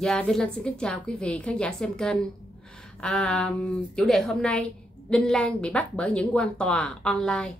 Dạ, Đinh Lan xin kính chào quý vị khán giả xem kênh. À, chủ đề hôm nay Đinh Lan bị bắt bởi những quan tòa online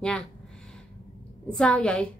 nha. Sao vậy?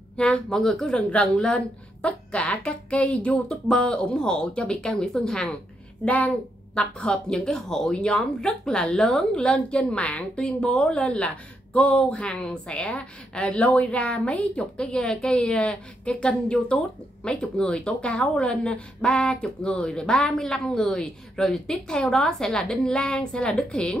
Ha, mọi người cứ rần rần lên tất cả các cái youtuber ủng hộ cho bị can Nguyễn Phương Hằng đang tập hợp những cái hội nhóm rất là lớn lên trên mạng tuyên bố lên là cô hằng sẽ uh, lôi ra mấy chục cái ờ, cái ờ, cái kênh youtube mấy chục người tố cáo lên ba chục người rồi 35 người. Rồi tiếp theo đó sẽ là đinh lan sẽ là đức hiển.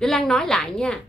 Đinh lan nói lại nha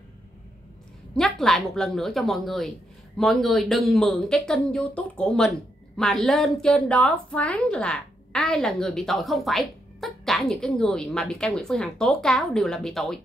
nhắc lại một lần nữa cho mọi người. Mọi người đừng mượn cái kênh youtube của mình mà lên trên đó phán là ai là người bị tội. Không phải tất cả những cái người mà bị can Nguyễn Phương Hằng tố cáo đều là bị tội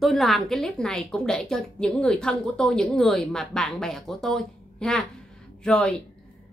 tôi làm cái clip này cũng để cho những người thân của tôi, những người mà bạn bè của tôi, ha. Rồi,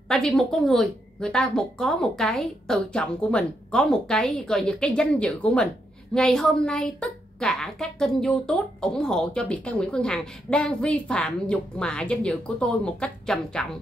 tại vì một con người người ta một, có một cái tự trọng của mình, có một cái, gọi như cái danh dự của mình. Ngày hôm nay tất cả các kênh youtube ủng hộ cho bị can Nguyễn Phương Hằng đang vi phạm nhục mạ danh dự của tôi một cách trầm trọng.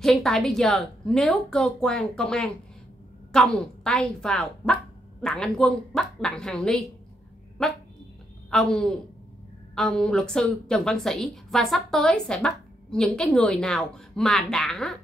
Hiện tại bây giờ, nếu cơ quan công an còng tay vào bắt đặng anh quân, bắt đặng hằng ni ông ông luật sư Trần Văn Sĩ và sắp tới sẽ bắt những cái người nào mà đã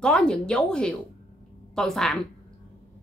có những dấu hiệu tội phạm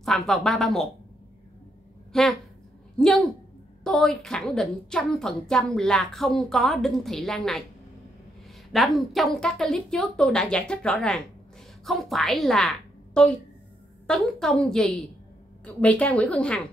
phạm vào 331 ha, nhưng tôi khẳng định trăm phần trăm là không có Đinh Thị Lan này. Đã, trong các cái clip trước tôi đã giải thích rõ ràng, không phải là tôi tấn công gì bị can Nguyễn Phương Hằng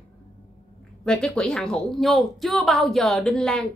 về cái quỹ hàng hữu nhô chưa bao giờ Đinh Lan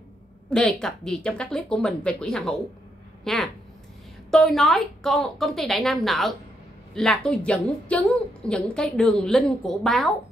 đề cập gì trong các clip của mình về quỹ hàng hữu nha tôi nói công, công ty Đại Nam nợ là tôi dẫn chứng những cái đường link của báo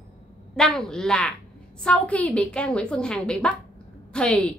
đăng là sau khi bị can Nguyễn Phương Hằng bị bắt thì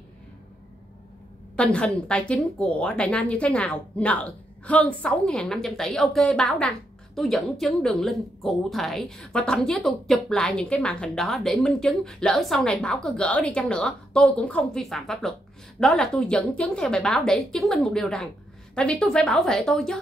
tình hình tài chính của Đại Nam như thế nào nợ hơn 6.500 tỷ ok báo đăng tôi dẫn chứng đường link cụ thể và thậm chí tôi chụp lại những cái màn hình đó để minh chứng. Lỡ sau này báo có gỡ đi chăng nữa, tôi cũng không vi phạm pháp luật. Đó là tôi dẫn chứng theo bài báo để chứng minh một điều rằng, tại vì tôi phải bảo vệ tôi chứ.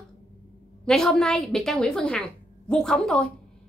Ngày hôm nay bị can Nguyễn Phương Hằng vu khống tôi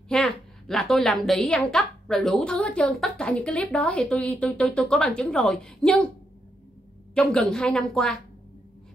ha, là tôi làm đỉ ăn cắp rồi đủ thứ hết trơn, tất cả những cái clip đó thì tôi tôi tôi tôi có bằng chứng rồi. Nhưng trong gần 2 năm qua,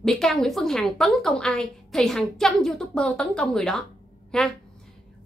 bị can Nguyễn Phương Hằng tấn công ai thì hàng trăm youtuber tấn công người đó ha?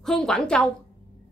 Hương Quảng Châu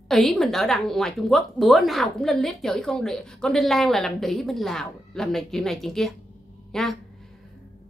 ý mình ở đằng ngoài Trung Quốc bữa nào cũng lên clip chửi con đĩ, con Đinh Lan là làm đĩ bên Lào làm này chuyện này chuyện kia nha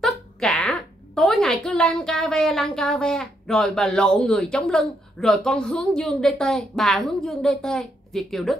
tất cả tối ngày cứ lan ca ve lan ca ve rồi bà lộ người chống lưng rồi con hướng dương dt bà hướng dương dt việt kiều đức.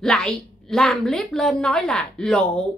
Lại làm clip lên nói là lộ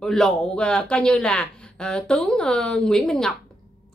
lộ uh, coi như là uh, tướng uh, nguyễn minh ngọc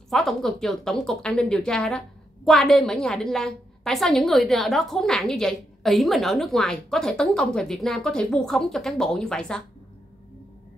phó tổng cục trưởng tổng cục an ninh điều tra đó qua đêm ở nhà đinh lan. Tại sao những người ở đó khốn nạn như vậy? Ỷ mình ở nước ngoài, có thể tấn công về việt nam, có thể vu khống cho cán bộ như vậy sao?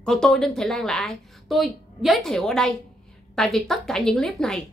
Còn tôi, đinh thị lan là ai? Tôi giới thiệu ở đây, tại vì tất cả những clip này,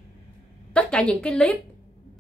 tất cả những cái clip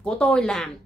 của tôi làm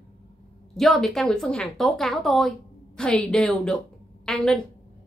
do bị can nguyễn phương hằng tố cáo tôi thì đều được an ninh,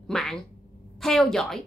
mạng, theo dõi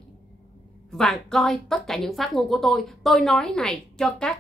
và coi tất cả những phát ngôn của tôi. Tôi nói này cho các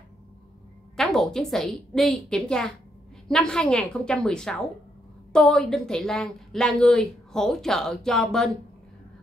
cán bộ chiến sĩ đi kiểm tra. Năm 2016 tôi Đinh Thị Lan là người hỗ trợ cho bên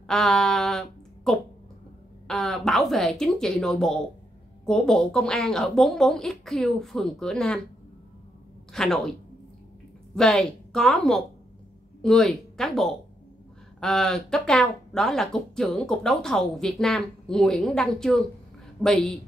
à, cục à, bảo vệ chính trị nội bộ của Bộ Công an ở 44XQ phường Cửa Nam Hà Nội. Về có một người cán bộ uh, cấp cao đó là cục trưởng cục đấu thầu Việt Nam Nguyễn Đăng Trương bị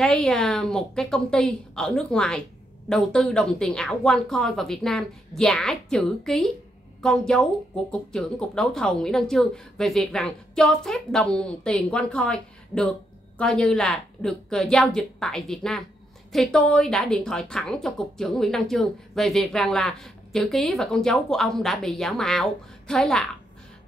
cái à, một cái công ty ở nước ngoài đầu tư đồng tiền ảo OneCoin vào Việt Nam giả chữ ký con dấu của cục trưởng cục đấu thầu Nguyễn Đăng Trương về việc rằng cho phép đồng tiền OneCoin được coi như là được à, giao dịch tại Việt Nam. Thì tôi đã điện thoại thẳng cho cục trưởng Nguyễn Đăng Trương về việc rằng là chữ ký và con dấu của ông đã bị giả mạo. Thế là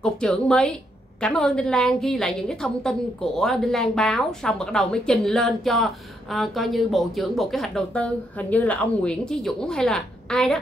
cục trưởng mới cảm ơn Đinh Lan ghi lại những cái thông tin của Đinh Lan báo xong bắt đầu mới trình lên cho uh, coi như bộ trưởng bộ kế hoạch đầu tư hình như là ông Nguyễn Chí Dũng hay là ai đó.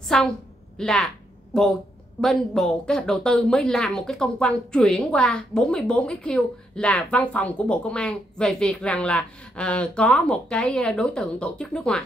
Xong là bộ bên bộ kế hoạch đầu tư mới làm một cái công văn chuyển qua 44 XQ là văn phòng của bộ công an về việc rằng là uh, có một cái đối tượng tổ chức nước ngoài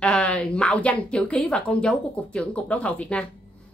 à, mạo danh chữ ký và con dấu của cục trưởng cục đấu thầu Việt Nam.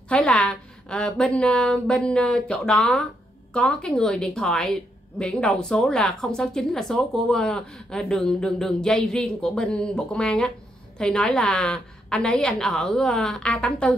Thế là à, bên à, bên à, chỗ đó có cái người điện thoại biển đầu số là 069 là số của à, đường đường đường dây riêng của bên Bộ Công an á thì nói là anh ấy anh ở A84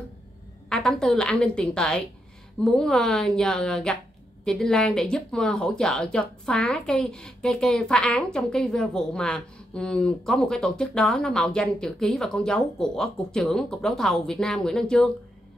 A84 là an ninh tiền tệ muốn nhờ gặp chị Đinh Lan để giúp hỗ trợ cho phá cái cái cái phá án trong cái vụ mà um, có một cái tổ chức đó nó mạo danh chữ ký và con dấu của cục trưởng cục đấu thầu Việt Nam Nguyễn Đăng Trương.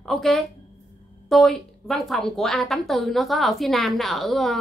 Ok. Tôi văn phòng của A84 nó có ở phía nam nó ở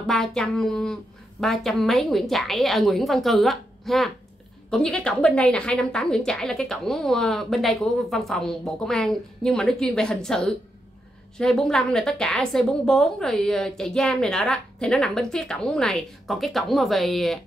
uh, 300 300 mấy Nguyễn Trãi à, Nguyễn Văn Cừ á ha. Cũng như cái cổng bên đây là 258 Nguyễn Trãi là cái cổng uh, bên đây của văn phòng Bộ Công an nhưng mà nó chuyên về hình sự. C45 này tất cả C44 rồi ờ, chạy giam này đó đó thì nó nằm bên phía cổng này. Còn cái cổng mà về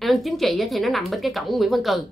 an chính trị thì nó nằm bên cái cổng Nguyễn Văn Cừ.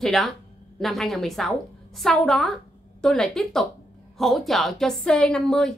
Thì đó năm 2016 sau đó tôi lại tiếp tục hỗ trợ cho C50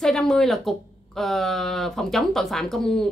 C50 là cục uh, phòng chống tội phạm công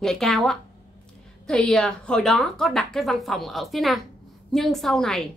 nghệ cao á. Thì uh, hồi đó có đặt cái văn phòng ở phía nam nhưng sau này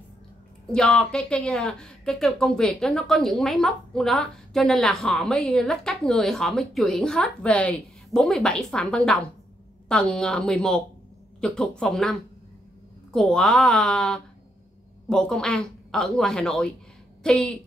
do cái cái ờ, cái, cái công việc đó, nó có những máy móc đó cho nên là họ mới lách cách người họ mới chuyển hết về 47 Phạm Văn Đồng tầng 11 trực thuộc phòng 5 của Bộ Công an ở ngoài Hà Nội. Thì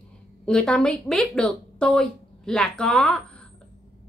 người ta mới biết được tôi là có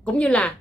cũng như là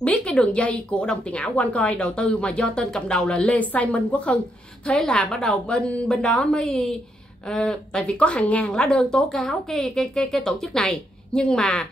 biết cái đường dây của đồng tiền ảo OneCoin đầu tư mà do tên cầm đầu là Lê Simon Quốc Hưng. Thế là bắt đầu bên bên đó mới uh, tại vì có hàng ngàn lá đơn tố cáo cái cái cái cái tổ chức này. Nhưng mà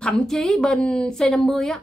thậm chí bên C50 á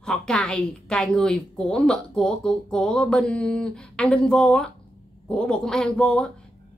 họ cài cài người của của của của bên an ninh vô á của bộ công an vô á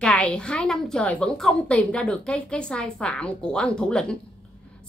cài hai năm trời vẫn không tìm ra được cái cái sai phạm của anh thủ lĩnh.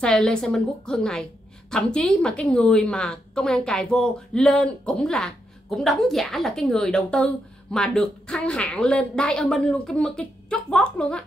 Lê Xe Minh Quốc Hưng này, thậm chí mà cái người mà công an cài vô lên cũng là, cũng đóng giả là cái người đầu tư mà được thăng hạng lên diamond luôn, cái cái chót vót luôn á.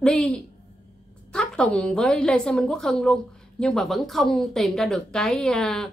Đi tháp tùng với lê xe minh quốc hưng luôn, nhưng mà vẫn không tìm ra được cái à,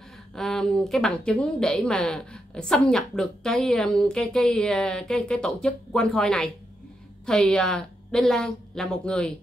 cái bằng chứng để mà xâm nhập được cái um, cái cái ờ, cái cái tổ chức quanh khôi này. Thì uh, đinh lan là một người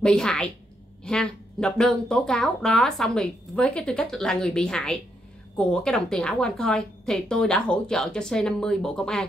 bị hại ha. Nộp đơn tố cáo đó xong rồi với cái tư cách là người bị hại của cái đồng tiền ảo OneCoin thì tôi đã hỗ trợ cho C50 Bộ Công an.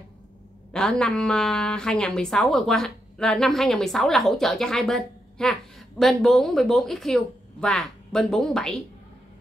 Đó năm ờ, 2016 rồi qua là năm 2016 là hỗ trợ cho hai bên ha. Bên 44 XQ và bên 47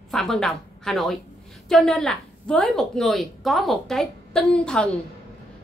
Phạm Văn Đồng. Hà Nội. Cho nên là với một người có một cái tinh thần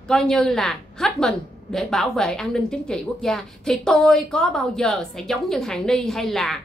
coi như là hết mình để bảo vệ an ninh chính trị quốc gia thì tôi có bao giờ sẽ giống như Hàng Ni hay là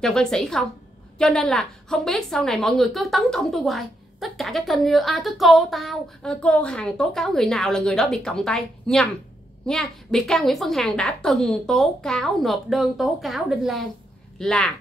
Trần Văn Sĩ không? Cho nên là không biết sau này mọi người cứ tấn công tôi hoài. Tất cả các kênh như à, cái cô tao ờ, cô hàng tố cáo người nào là người đó bị cộng tay. Nhầm nha. Bị can Nguyễn Phương Hằng đã từng tố cáo nộp đơn tố cáo Đinh Lan là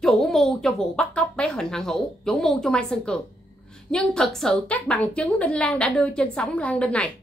chủ mưu cho vụ bắt cóc bé Huỳnh Hằng Hữu, chủ mưu cho Mai Sơn Cường. Nhưng thực sự các bằng chứng Đinh Lan đã đưa trên sóng Lan Đinh này.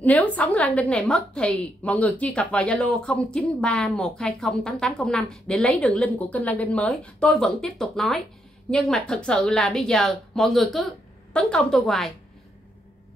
Nếu sóng Lan Đinh này mất thì mọi người truy cập vào Zalo 0931208805 để lấy đường link của kênh Lan Đinh mới. Tôi vẫn tiếp tục nói, nhưng mà thực sự là bây giờ mọi người cứ tấn công tôi hoài.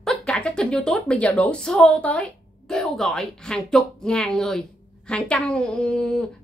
Tất cả các kênh youtube bây giờ đổ xô tới kêu gọi hàng chục ngàn người, hàng trăm,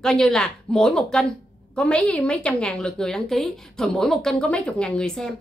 coi như là mỗi một kênh có mấy mấy trăm ngàn lượt người đăng ký thôi mỗi một kênh có mấy chục ngàn người xem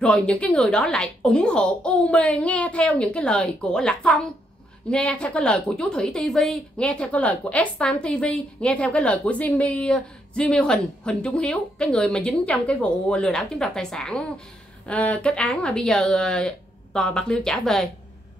rồi những cái người đó lại ủng hộ u mê nghe theo những cái lời của lạc phong nghe theo cái lời của chú Thủy TV, nghe theo cái lời của s tam TV, nghe theo cái lời của Jimmy Jimmy Huỳnh, Huỳnh Trung Hiếu, cái người mà dính trong cái vụ lừa đảo chiếm đoạt tài sản uh, kết án mà bây giờ uh, tòa Bạc Liêu trả về.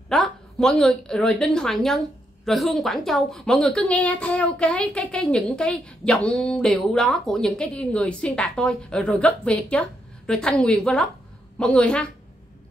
Đó, mọi người rồi Đinh Hoàng Nhân, rồi Hương Quảng Châu, mọi người cứ nghe theo cái cái cái những cái giọng điệu đó của những cái người xuyên tạc tôi, rồi, gấp gất Việt chứ, rồi Thanh Nguyền Vlog, mọi người ha,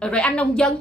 rồi anh nông Dân,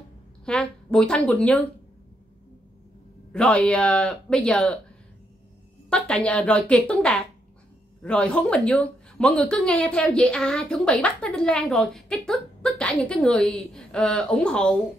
ha, Bùi Thanh Quỳnh Như, rồi uh, bây giờ tất cả nhà, rồi Kiệt Tuấn Đạt. Rồi Huấn Bình Dương. Mọi người cứ nghe theo vậy. À chuẩn bị bắt tới Đinh Lan rồi. Cái tất tất cả những cái người uh, ủng hộ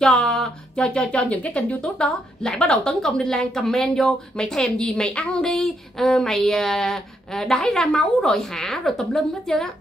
cho cho cho cho những cái kênh youtube đó. Lại bắt đầu tấn công đinh lan comment vô mày thèm gì mày ăn đi uh, mày uh, uh, đái ra máu rồi hả rồi tùm lum hết trơn á.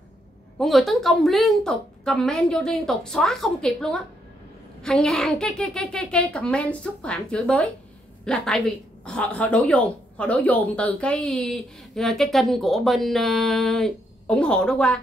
Mọi người tấn công liên tục comment vô liên tục xóa không kịp luôn á. Hàng ngàn cái cái cái cái cái comment xúc phạm chửi bới. Là tại vì họ họ đổ dồn họ đổ dồn từ cái cái kênh của bên uh, ủng hộ đó qua.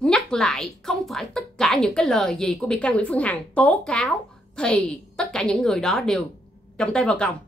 Nhắc lại không phải tất cả những cái lời gì của bị can Nguyễn Phương Hằng tố cáo thì tất cả những người đó đều trong tay vào còng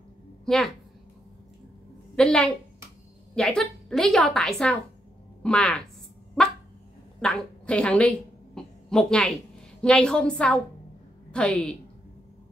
nha. Đinh Lan giải thích lý do tại sao mà bắt đặng thì Hằng đi một ngày. Ngày hôm sau thì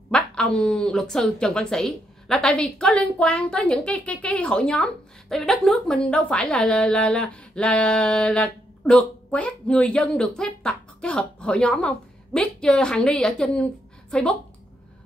bắt ông luật sư Trần Văn Sĩ là tại vì có liên quan tới những cái cái cái hội nhóm. Tại vì đất nước mình đâu phải là là là là là, là được quét người dân được phép tập cái hợp hội nhóm không? Biết ờ, hằng đi ở trên Facebook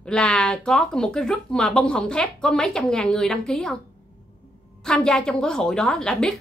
là có một cái group mà bông hồng thép có mấy trăm ngàn người đăng ký không? Tham gia trong cái hội đó là biết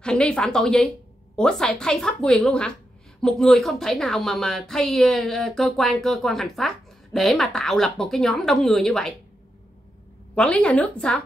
hằng đi phạm tội gì? Ủa, xài thay pháp quyền luôn hả? Một người không thể nào mà mà thay ờ, cơ quan cơ quan hành pháp để mà tạo lập một cái nhóm đông người như vậy. Quản lý nhà nước sao?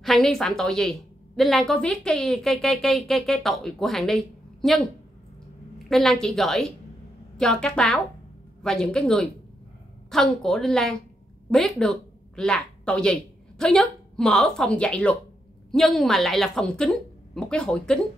Hàng ni phạm tội gì? Đinh lan có viết cái cái cái cái cái cái tội của hàng ni. Nhưng đinh lan chỉ gửi cho các báo và những cái người thân của đinh lan biết được là tội gì. Thứ nhất, mở phòng dạy luật, nhưng mà lại là phòng kính, một cái hội kính.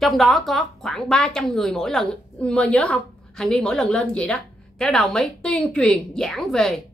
Trong đó có khoảng 300 người mỗi lần mà nhớ không? Hàng ni mỗi lần lên vậy đó. Cái đầu mới tuyên truyền, giảng về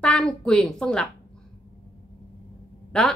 tam quyền phân lập. Đó,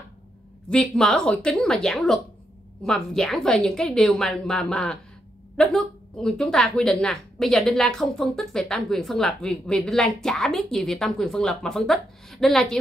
việc mở hội kính mà giảng luật, mà giảng về những cái điều mà mà mà đất nước chúng ta quy định nè bây giờ đinh lan không phân tích về tam quyền phân lập vì vì đinh lan chả biết gì về tam quyền phân lập mà phân tích. Đinh lan chỉ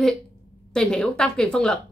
tìm hiểu tam quyền phân lập.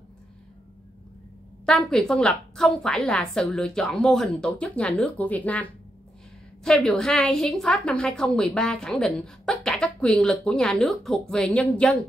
Tam quyền phân lập không phải là sự lựa chọn mô hình tổ chức nhà nước của việt nam. Theo điều 2 Hiến pháp năm 2013 khẳng định tất cả các quyền lực của nhà nước thuộc về nhân dân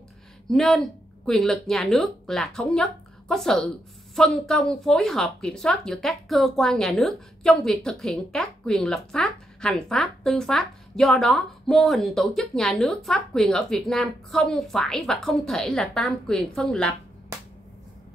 nên quyền lực nhà nước là thống nhất, có sự phân công phối hợp kiểm soát giữa các cơ quan nhà nước trong việc thực hiện các quyền lập pháp, hành pháp, tư pháp. Do đó, mô hình tổ chức nhà nước pháp quyền ở Việt Nam không phải và không thể là tam quyền phân lập.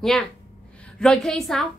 Nha. Rồi khi sao?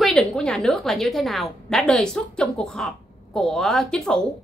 quy định của nhà nước là như thế nào đã đề xuất trong cuộc họp của chính phủ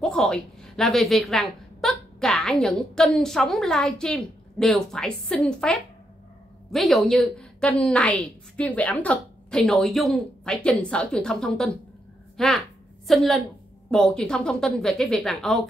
quốc hội là về việc rằng tất cả những kênh sóng livestream đều phải xin phép ví dụ như kênh này chuyên về ẩm thực thì nội dung phải trình sở truyền thông thông tin. Ha xin lên bộ truyền thông thông tin về cái việc rằng ok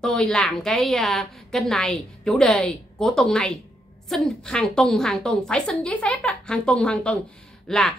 tôi làm cái uh, kênh này chủ đề của tuần này xin hàng tuần hàng tuần phải xin giấy phép đó hàng tuần hàng tuần là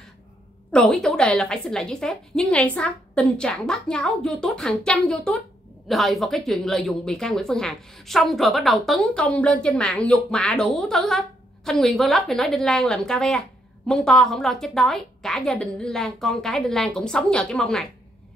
đổi chủ đề là phải xin lại giấy phép. Nhưng ngày sau tình trạng bát nháo youtube hàng trăm youtube đợi vào cái chuyện lợi dụng bị can Nguyễn Phương Hằng. Xong rồi bắt đầu tấn công lên trên mạng nhục mạ đủ thứ hết. Thanh Nguyên Vlog thì nói Đinh Lan làm ca ve. Mông to không lo chết đói, cả gia đình Đinh Lan, con cái Đinh Lan cũng sống nhờ cái mông này.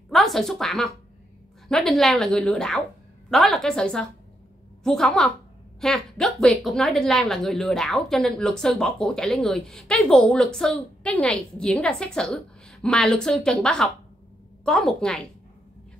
Đó là sự xúc phạm không? Nói Đinh Lan là người lừa đảo. Đó là cái sự sao? Vu khống không? Ha rất việt cũng nói đinh lan là người lừa đảo, cho nên luật sư bỏ của chạy lấy người. Cái vụ luật sư, cái ngày diễn ra xét xử mà luật sư trần bá học có một ngày,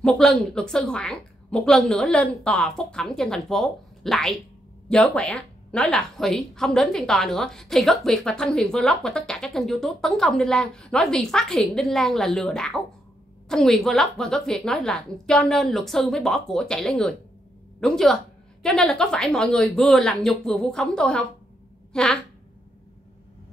một lần luật sư hoãn một lần nữa lên tòa phúc thẩm trên thành phố, lại dở quẻ nói là hủy không đến phiên tòa nữa. Thì rất việc và thanh huyền vlog và tất cả các kênh youtube tấn công đinh lan nói vì phát hiện đinh lan là lừa đảo. Thanh huyền vlog và rất việc nói là cho nên luật sư mới bỏ của chạy lấy người. Đúng chưa? Cho nên là có phải mọi người vừa làm nhục vừa vu khống tôi không? Hả?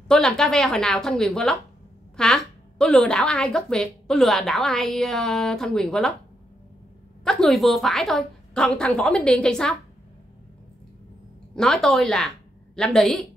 Tôi làm ca ve hồi nào thanh huyền vlog? Hả? Tôi lừa đảo ai gốc việc tôi lừa đảo ai uh, thanh quyền vlog? Các người vừa phải thôi. Còn thằng võ minh điền thì sao? Nói tôi là làm đĩ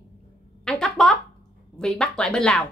ăn cắp bóp bị bắt lại bên lào.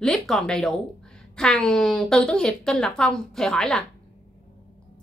Clip còn đầy đủ. Thằng từ tuấn hiệp kênh lạc phong thì hỏi là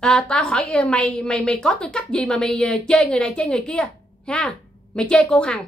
à, tao hỏi mày mày mày có tư cách gì mà mày ờ, chê người này chê người kia? Ha mày chê cô hằng.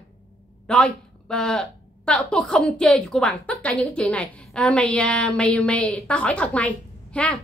Rồi à, tao tôi không chê gì cô bằng tất cả những chuyện này. À, mày à, mày mày tao hỏi thật mày ha.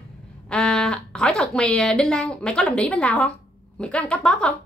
À, hỏi thật mày đinh lan mày có làm đĩ bên lào không? Mày có ăn cắp bóp không?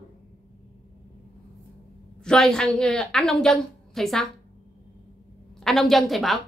Rồi thằng ờ, anh nông dân thì sao? Anh nông dân thì bảo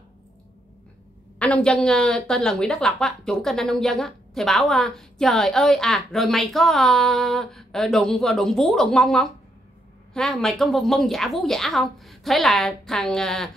anh nông dân ờ, tên là nguyễn đắc lộc á chủ kênh anh nông dân á thì bảo ờ, trời ơi à rồi mày có đụng đụng vú đụng mông không? Ha mày có mông giả vú giả không? Thế là thằng uh,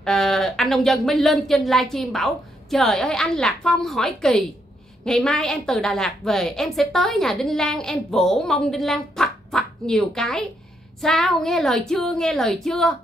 uh, anh nông dân mới lên trên livestream bảo trời ơi anh lạc phong hỏi kỳ ngày mai em từ Đà Lạt về em sẽ tới nhà Đinh Lan em vỗ mông Đinh Lan phật phật nhiều cái sao? Nghe lời chưa? Nghe lời chưa?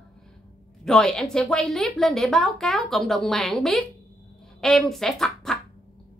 Rồi em sẽ quay clip lên để báo cáo cộng đồng mạng biết. Em sẽ phật phật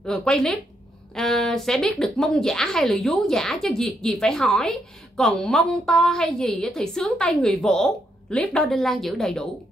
rồi quay clip. À, sẽ biết được mông giả hay là vú giả chứ việc gì phải hỏi. Còn mông to hay gì thì sướng tay người vỗ. Clip đó Đinh Lan giữ đầy đủ.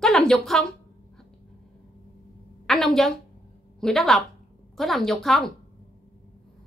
Có làm dục không? Anh nông dân người Đắc Lộc có làm nhục không?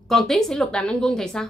Còn tiến sĩ luật đàn anh quân thì sao?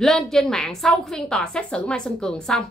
Lên trên mạng sau phiên tòa xét xử Mai Xuân Cường xong,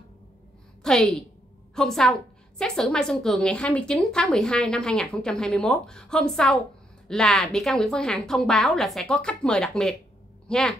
thì hôm sau, xét xử Mai Xuân Cường ngày 29 tháng 12 năm 2021 hôm sau là bị can Nguyễn Phương Hằng thông báo là sẽ có khách mời đặc biệt, nha.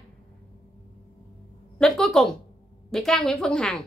Đến cuối cùng, bị can Nguyễn Phương Hằng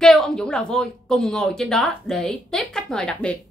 kêu ông Dũng là vôi cùng ngồi trên đó để tiếp khách mời đặc biệt.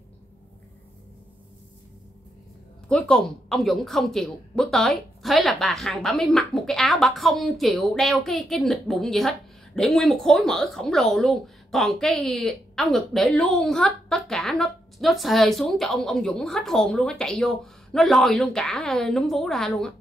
Cuối cùng, ông Dũng không chịu bước tới thế là bà Hằng, bà mới mặc một cái áo, bà không chịu đeo cái cái nịch bụng gì hết. Để nguyên một khối mỡ khổng lồ luôn. Còn cái áo ngực để luôn hết, tất cả nó nó xề xuống cho ông ông Dũng hết hồn luôn, nó chạy vô. Nó lòi luôn cả à, núm vú ra luôn á.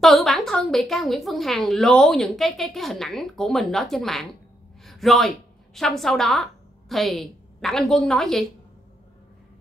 Tự bản thân bị ca Nguyễn Phương Hằng lộ những cái cái cái hình ảnh của mình đó trên mạng. Rồi, xong sau đó thì đặng anh quân nói gì?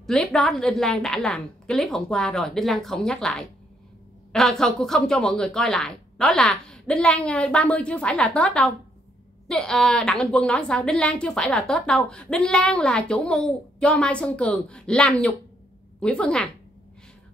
Clip đó đinh lan đã làm, cái clip hôm qua rồi, đinh lan không nhắc lại à, không không cho mọi người coi lại. Đó là đinh lan à, 30 chưa phải là tết đâu. À, Đặng anh quân nói sao? Đinh lan chưa phải là tết đâu. Đinh lan là chủ mưu cho mai xuân cường làm nhục nguyễn phương hằng.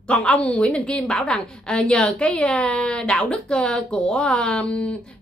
Còn ông Nguyễn Đình Kim bảo rằng à, nhờ cái à, đạo đức à, của à,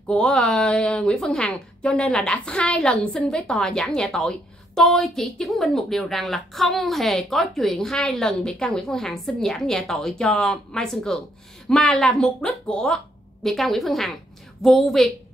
của à, Nguyễn Phương Hằng cho nên là đã hai lần xin với tòa giảm nhẹ tội. Tôi chỉ chứng minh một điều rằng là không hề có chuyện hai lần bị can Nguyễn Phương Hằng xin giảm nhẹ tội cho Mai Xuân Cường mà là mục đích của bị can Nguyễn Phương Hằng. Vụ việc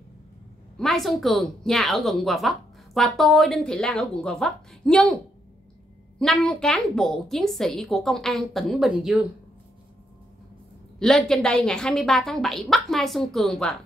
Mai Xuân Cường, nhà ở gần Gò Vấp, và tôi, Đinh Thị Lan ở quận Gò Vấp nhưng năm cán bộ chiến sĩ của công an tỉnh Bình Dương. Lên trên đây ngày 23 tháng 7 bắt Mai Xuân Cường và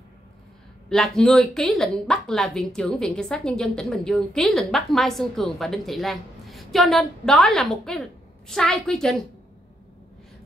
là người ký lệnh bắt là viện trưởng viện kiểm sát nhân dân tỉnh Bình Dương ký lệnh bắt Mai Xuân Cường và Đinh Thị Lan. Cho nên đó là một cái sai quy trình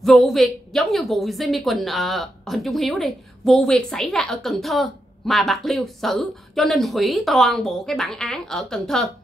vụ việc giống như vụ Jimmy Quỳnh ở Hình Trung Hiếu đi. Vụ việc xảy ra ở Cần Thơ mà Bạc Liêu xử cho nên hủy toàn bộ cái bản án ở Cần Thơ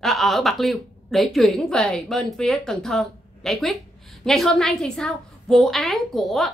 à, ở Bạc Liêu để chuyển về bên phía Cần Thơ giải quyết. Ngày hôm nay thì sao? Vụ án của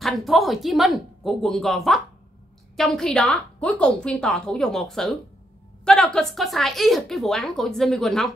thành phố Hồ Chí Minh của quận Gò Vấp. Trong khi đó cuối cùng phiên tòa thủ dầu một xử. Có đâu có, có sai ý hệt cái vụ án của Jimmy Quỳnh không?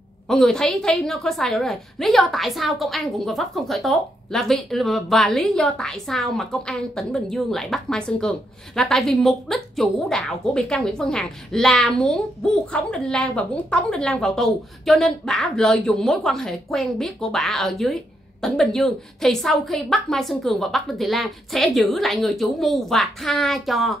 Mọi người thấy thấy nó có sai rồi này lý do tại sao công an quận Gò Vấp không khởi tố là vì, và lý do tại sao mà công an tỉnh Bình Dương lại bắt Mai Xuân Cường là tại vì mục đích chủ đạo của bị can Nguyễn Phương Hằng là muốn vu khống Đinh Lan và muốn tống Đinh Lan vào tù. Cho nên bà lợi dụng mối quan hệ quen biết của bà ở dưới tỉnh Bình Dương thì sau khi bắt Mai Xuân Cường và bắt Đinh Thị Lan sẽ giữ lại người chủ mưu và tha cho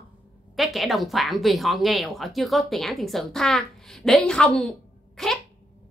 cái kẻ đồng phạm vì họ nghèo, họ chưa có tiền án tiền sự. Tha để hòng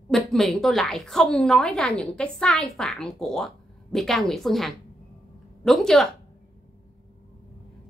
bịt miệng tôi lại không nói ra những cái sai phạm của bị can Nguyễn Phương Hằng. Đúng chưa?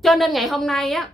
Cho nên ngày hôm nay á,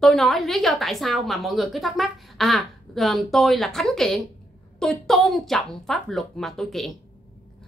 tôi nói lý do tại sao mà mọi người cứ thắc mắc à ờ, tôi là thánh kiện, tôi tôn trọng pháp luật mà tôi kiện.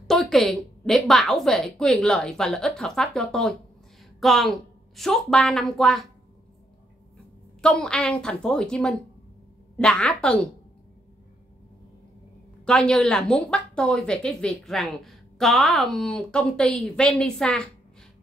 Tôi kiện để bảo vệ quyền lợi và lợi ích hợp pháp cho tôi. Còn suốt 3 năm qua, công an thành phố Hồ Chí Minh đã từng coi như là muốn bắt tôi về cái việc rằng có công ty Venisa.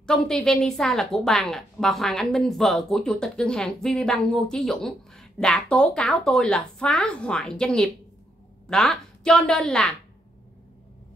Công ty Venisa là của bà bà Hoàng Anh Minh vợ của chủ tịch ngân hàng VPBank Ngô Chí Dũng đã tố cáo tôi là phá hoại doanh nghiệp. Đó cho nên là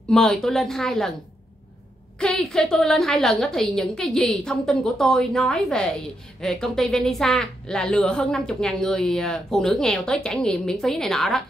mời tôi lên hai lần. Khi khi tôi lên hai lần thì những cái gì thông tin của tôi nói về, công ty Venisa là lừa hơn 50 ngàn người ờ, phụ nữ nghèo tới trải nghiệm miễn phí này nọ đó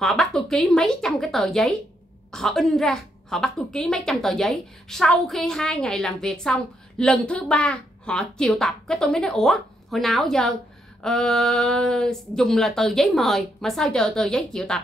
họ bắt tôi ký mấy trăm cái tờ giấy. Họ in ra họ bắt tôi ký mấy trăm tờ giấy. Sau khi hai ngày làm việc xong lần thứ ba họ triệu tập. Cái tôi mới nói ủa hồi nào giờ uh, dùng là tờ giấy mời mà sao chờ tờ giấy triệu tập?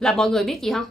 Là mọi người biết gì không?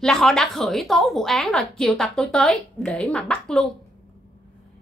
Là họ đã khởi tố vụ án rồi triệu tập tôi tới để mà bắt luôn.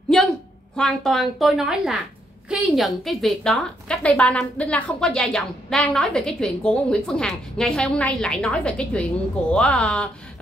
Nhưng hoàn toàn tôi nói là khi nhận cái việc đó cách đây 3 năm Đinh La không có gia dòng đang nói về cái chuyện của Nguyễn Phương Hằng. Ngày hôm nay lại nói về cái chuyện của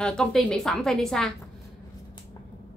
uh, công ty mỹ phẩm Venisa.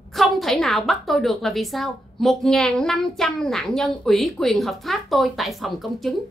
Không thể nào bắt tôi được là vì sao? 1.500 nạn nhân ủy quyền hợp pháp tôi tại phòng công chứng.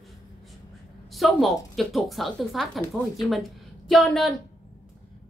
Số 1 trực thuộc Sở Tư pháp thành phố Hồ Chí Minh. Cho nên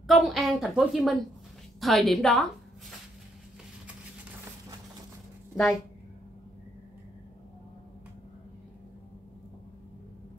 công an thành phố Hồ Chí Minh thời điểm đó đây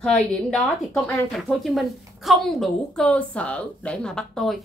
thời điểm đó thì công an thành phố Hồ Chí Minh không đủ cơ sở để mà bắt tôi.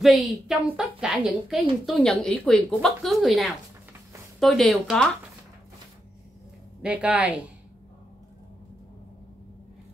Vì trong tất cả những cái tôi nhận ủy quyền của bất cứ người nào, tôi đều có. Đề coi.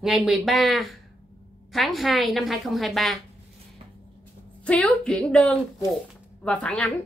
Ngày 13 tháng 2 năm 2023 phiếu chuyển đơn của và phản ánh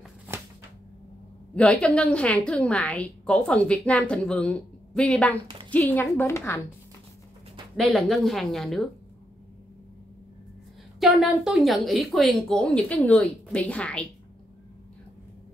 gửi cho ngân hàng thương mại cổ phần Việt Nam Thịnh Vượng VPBank chi nhánh Bến Thành đây là ngân hàng nhà nước. Cho nên tôi nhận ủy quyền của những cái người bị hại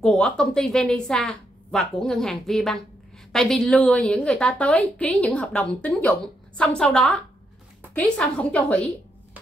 của công ty Venisa và của ngân hàng Vbank tại vì lừa những người ta tới, ký những hợp đồng tín dụng, xong sau đó ký xong không cho hủy,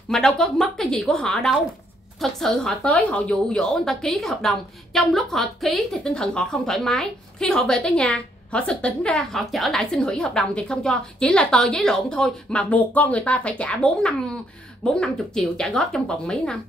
mà đâu có mất cái gì của họ đâu. Thật sự họ tới, họ dụ dỗ người ta ký cái hợp đồng. Trong lúc họ ký thì tinh thần họ không thoải mái. Khi họ về tới nhà họ sực tỉnh ra, họ trở lại xin hủy hợp đồng thì không cho. Chỉ là tờ giấy lộn thôi mà buộc con người ta phải trả bốn năm bốn năm chục triệu trả góp trong vòng mấy năm.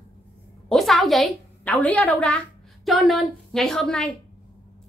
Ủa sao vậy? Đạo lý ở đâu ra? Cho nên, ngày hôm nay,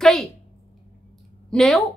khi nếu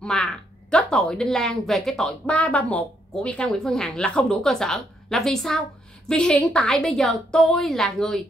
mà kết tội Đinh Lan về cái tội 331 của bị can Nguyễn Phương Hằng là không đủ cơ sở. Là vì sao? Vì hiện tại bây giờ tôi là người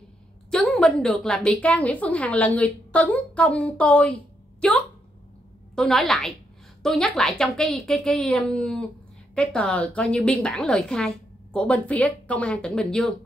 chứng minh được là bị can Nguyễn Phương Hằng là người tấn công tôi trước tôi nói lại tôi nhắc lại trong cái cái cái cái, cái tờ coi như biên bản lời khai của bên phía công an tỉnh Bình Dương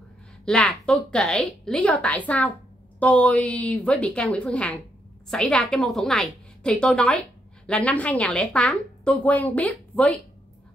là tôi kể lý do tại sao tôi với bị can Nguyễn Phương Hằng xảy ra cái mâu thuẫn này. Thì tôi nói là năm 2008 tôi quen biết với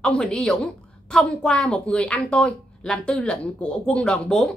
ông Huỳnh Y Dũng thông qua một người anh tôi làm tư lệnh của quân đoàn 4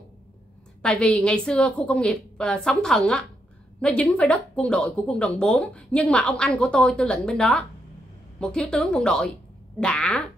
tại vì ngày xưa khu công nghiệp uh, Sóng Thần á nó dính với đất quân đội của quân đoàn 4 nhưng mà ông anh của tôi tư lệnh bên đó một thiếu tướng quân đội đã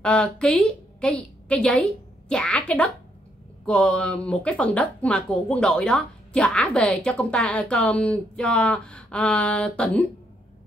uh, ký cái cái giấy trả cái đất của một cái phần đất mà của quân đội đó trả về cho công ta cho, cho uh, tỉnh.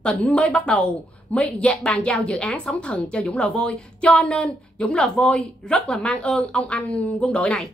Tỉnh mới bắt đầu mới dạ, bàn giao dự án sóng thần cho Dũng Lò Vôi. Cho nên Dũng Lò Vôi rất là mang ơn ông anh quân đội này.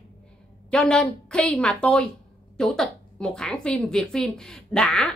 Cho nên khi mà tôi chủ tịch một hãng phim, Việt phim đã,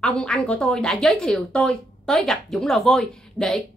ông anh của tôi đã giới thiệu tôi tới gặp Dũng Lò Vôi để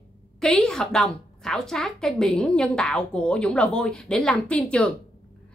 ký hợp đồng khảo sát cái biển nhân tạo của Dũng Lò Vôi để làm phim trường.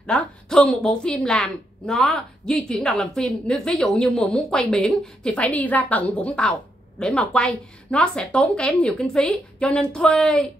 Đó, thường một bộ phim làm nó di chuyển đoàn làm phim. Nếu ví dụ như mùa muốn quay biển thì phải đi ra tận Vũng Tàu để mà quay. Nó sẽ tốn kém nhiều kinh phí, cho nên thuê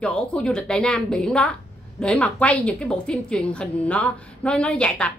chỗ khu du lịch Đại Nam biển đó để mà quay những cái bộ phim truyền hình nó nó nó dài tập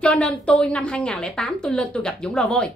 cho nên tôi năm 2008 tôi lên tôi gặp Dũng Lò Vôi.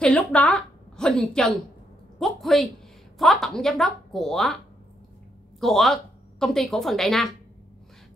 Thì lúc đó Huỳnh Trần Quốc Huy phó tổng giám đốc của của công ty cổ phần Đại Nam.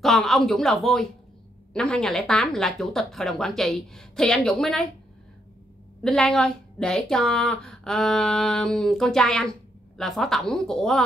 Còn ông Dũng Lò Vôi năm 2008 là chủ tịch hội đồng quản trị. Thì anh Dũng mới nói Đinh Lan ơi để cho uh, con trai anh là phó tổng của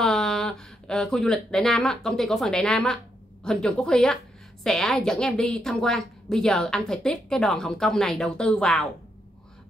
uh, khu du lịch Đại Nam á, công ty cổ phần Đại Nam á, Huỳnh Trường Quốc Huy á sẽ dẫn em đi tham quan. Bây giờ anh phải tiếp cái đoàn Hồng Kông này đầu tư vào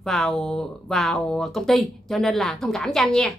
vào vào công ty cho nên là thông cảm cho anh nha.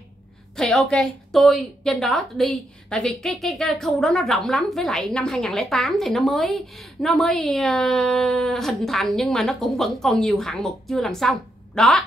Thì ok, tôi trên đó đi tại vì cái cái, cái khu đó nó rộng lắm với lại năm 2008 thì nó mới nó mới uh, hình thành nhưng mà nó cũng vẫn còn nhiều hạng mục chưa làm xong. Đó,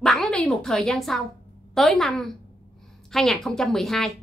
bắn đi một thời gian sau tới năm 2012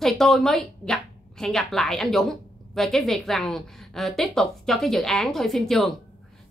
thì tôi mới gặp hẹn gặp lại anh Dũng về cái việc rằng uh, tiếp tục cho cái dự án thuê phim trường.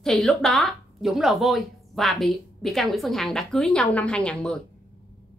Thì lúc đó Dũng lò vôi và bị bị can Nguyễn Phương Hằng đã cưới nhau năm 2010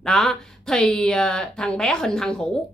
đó thì uh, thằng bé hình Hằng Hữu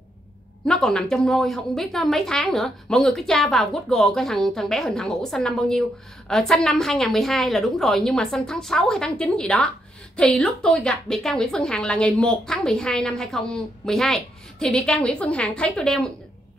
nó còn nằm trong nôi không biết nó mấy tháng nữa. Mọi người cứ tra vào Google coi thằng thằng bé hình Hằng Hữu sinh năm bao nhiêu. Ờ, uh, sinh năm 2012 là đúng rồi nhưng mà sinh tháng 6 hay tháng 9 gì đó. Thì lúc tôi gặp bị can Nguyễn Phương Hằng là ngày 1 tháng 12 năm 2012 thì bị can Nguyễn Phương Hằng thấy tôi đeo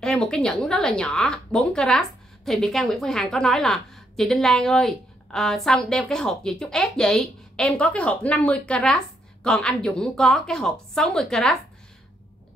đeo một cái nhẫn rất là nhỏ 4 carat. Thì bị can Nguyễn Phương Hằng có nói là chị Đinh Lan ơi ờ, à, xong đeo cái hộp gì chút ép vậy? Em có cái hộp 50 carat còn anh Dũng có cái hộp 60 carat.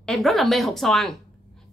Em rất là mê hộp xoàn.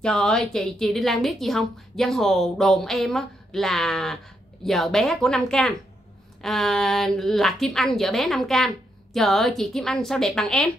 Trời ơi chị chị Đinh Lan biết gì không? Giang hồ đồn em á là vợ bé của Nam Cam. À, là Kim Anh vợ bé Nam Cam. Trời ơi chị Kim Anh sao đẹp bằng em?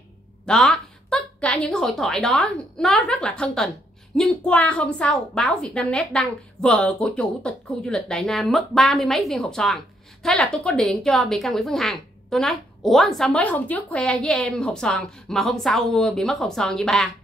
Đó tất cả những hội thoại đó nó rất là thân tình nhưng qua hôm sau, báo Việt Nam Net đăng vợ của chủ tịch khu du lịch Đại Nam mất ba mươi mấy viên hộp xoàn. Thế là tôi có điện cho bị can Nguyễn Phương Hằng. Tôi nói, ủa sao mới hôm trước khoe với em hộp xoàn mà hôm sau bị mất hộp xoàn vậy bà?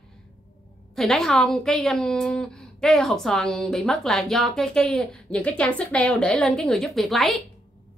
Thì nói, không, cái um, cái hộp xoàn bị mất là do cái cái, những cái trang sức đeo để lên cái người giúp việc lấy.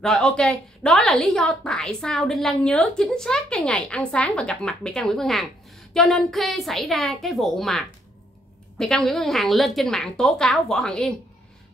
Rồi, ok, đó là lý do tại sao đinh lan nhớ chính xác cái ngày ăn sáng và gặp mặt bị can nguyễn phương hằng. Cho nên khi xảy ra cái vụ mà bị can nguyễn Ngân hằng lên trên mạng tố cáo võ hằng yên.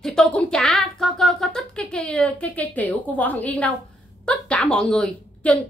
Thì tôi cũng chả có có, có thích cái cái cái cái kiểu của võ hằng yên đâu. Tất cả mọi người trên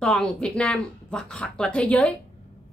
toàn việt nam và hoặc là thế giới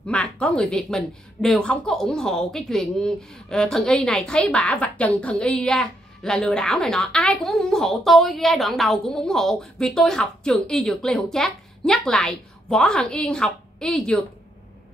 mà có người Việt mình đều không có ủng hộ cái chuyện uh, thần y này. Thấy bả vạch trần thần y ra là lừa đảo này nọ. Ai cũng ủng hộ tôi giai đoạn đầu cũng ủng hộ vì tôi học trường y dược Lê Hữu Trác. Nhắc lại Võ Hằng Yên học y dược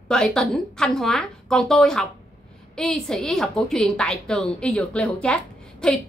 Tuệ Tỉnh Thanh Hóa còn tôi học y sĩ y học cổ truyền tại trường y dược Lê Hữu Trác thì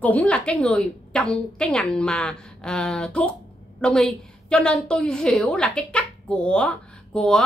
cũng là cái người trong cái ngành mà uh, thuốc đông y. Cho nên tôi hiểu là cái cách của của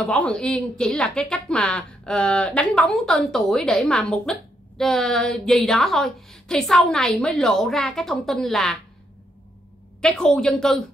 uh, võ Hoàng yên chỉ là cái cách mà uh, đánh bóng tên tuổi để mà mục đích uh, gì đó thôi. Thì sau này mới lộ ra cái thông tin là cái khu dân cư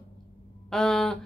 uh,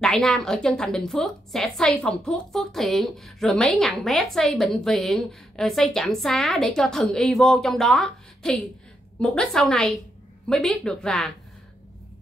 Đại Nam ở chân thành Bình Phước sẽ xây phòng thuốc Phước Thiện, rồi mấy ngàn mét xây bệnh viện ờ, xây trạm xá để cho thần y vô trong đó. Thì mục đích sau này mới biết được là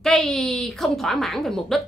cái không thỏa mãn về mục đích.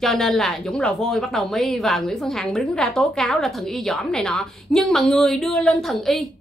Cho nên là Dũng Lò Vôi bắt đầu mới và Nguyễn Phương Hằng mới đứng ra tố cáo là thần y dõm này nọ. Nhưng mà người đưa lên thần y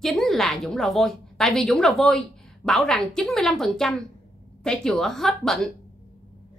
chính là Dũng Lò Vôi. Tại vì Dũng Lò Vôi bảo rằng 95% sẽ chữa hết bệnh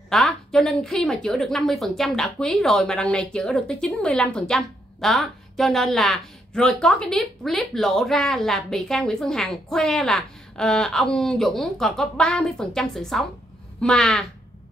đó cho nên khi mà chữa được 50% đã quý rồi mà đằng này chữa được tới 95% đó cho nên là rồi có cái clip clip lộ ra là bị can Nguyễn Phương Hằng khoe là uh, ông Dũng còn có 30% sự sống. Mà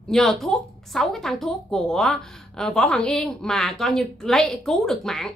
nhờ thuốc sáu cái thang thuốc của uh, võ hoàng yên mà coi như lấy cứu được mạng.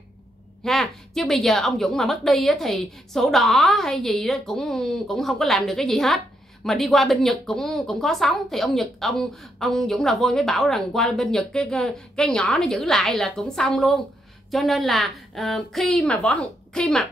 Ha chứ bây giờ ông dũng mà mất đi á, thì sổ đỏ hay gì đó cũng cũng không có làm được cái gì hết mà đi qua bên nhật cũng cũng khó sống thì ông nhật ông ông dũng là vui mới bảo rằng qua bên nhật cái cái, cái nhỏ nó giữ lại là cũng xong luôn. Cho nên là uh, khi mà võ khi mà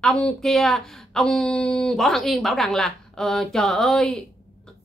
ông kia ông võ hằng yên bảo rằng là uh, trời ơi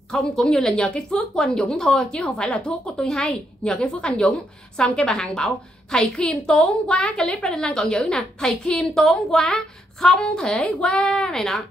không cũng như là nhờ cái phước của anh Dũng thôi chứ không phải là thuốc của tôi hay nhờ cái phước anh Dũng. Xong cái bà Hằng bảo thầy khiêm tốn quá cái clip đó Đinh Lan còn giữ nè thầy khiêm tốn quá không thể qua này nọ.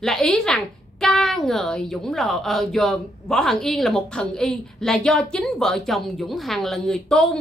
Là ý rằng ca ngợi Dũng lò uh, giờ Võ Hằng Yên là một thần y là do chính vợ chồng Dũng Hằng là người tôn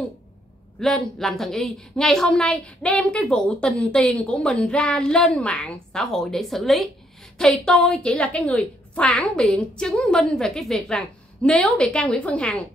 lên làm thần y. Ngày hôm nay đem cái vụ tình tiền của mình ra lên mạng xã hội để xử lý. Thì tôi chỉ là cái người phản biện chứng minh về cái việc rằng nếu bị can Nguyễn Phương Hằng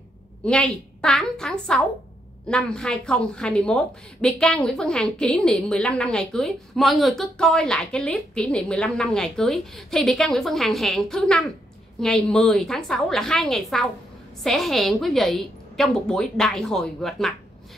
ngày 8 tháng 6 năm 2021 bị can Nguyễn Phương Hằng kỷ niệm 15 năm ngày cưới. Mọi người cứ coi lại cái clip kỷ niệm 15 năm ngày cưới. Thì bị can Nguyễn Phương Hằng hẹn thứ năm, ngày 10 tháng 6 là hai ngày sau, sẽ hẹn quý vị trong một buổi đại hội vạch mặt.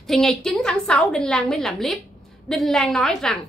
Thì ngày 9 tháng 6 Đinh Lan mới làm clip. Đinh Lan nói rằng,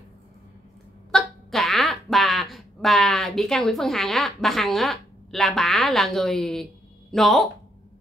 tất cả bà bà bị can Nguyễn Phương Hằng á, bà Hằng á, là bà là người nổ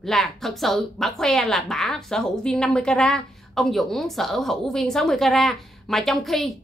là thật sự bà khoe là bà sở hữu viên 50 carat ông Dũng sở hữu viên 60 carat. Mà trong khi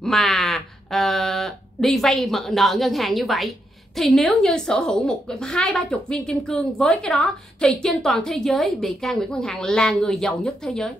mà uh, đi vay nợ ngân hàng như vậy thì nếu như sở hữu một hai ba chục viên kim cương với cái đó thì trên toàn thế giới bị can Nguyễn Văn Hằng là người giàu nhất thế giới.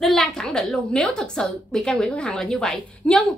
Đinh Lan khẳng định luôn nếu thực sự bị can Nguyễn Văn Hằng là như vậy nhưng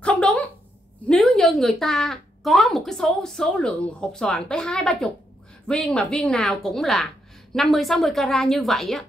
không đúng. Nếu như người ta có một cái số số lượng hộp xoàn tới hai ba chục viên mà viên nào cũng là 50 60 carat như vậy á,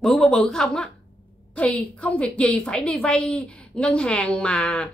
bự bự bự không á, thì không việc gì phải đi vay ngân hàng mà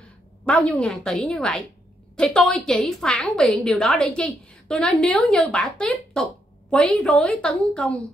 bao nhiêu ngàn tỷ như vậy. Thì tôi chỉ phản biện điều đó để chi? Tôi nói nếu như bà tiếp tục quấy rối tấn công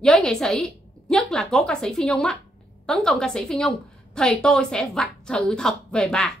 với nghệ sĩ, nhất là cố ca sĩ phi nhung á, tấn công ca sĩ phi nhung, thì tôi sẽ vạch sự thật về bà,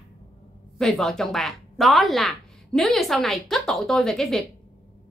về vợ chồng bà. Đó là nếu như sau này kết tội tôi về cái việc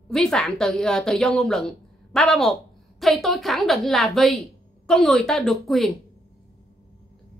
vi phạm tự uh, tự do ngôn luận. 331 thì tôi khẳng định là vì con người ta được quyền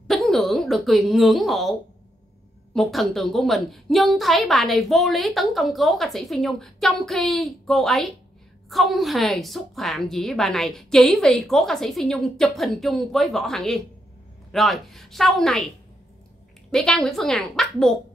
tín ngưỡng được quyền ngưỡng mộ một thần tượng của mình. Nhưng thấy bà này vô lý tấn công cố ca sĩ phi nhung trong khi cô ấy không hề xúc phạm gì với bà này chỉ vì cố ca sĩ phi nhung chụp hình chung với võ hằng yên. Rồi sau này bị can nguyễn phương hằng bắt buộc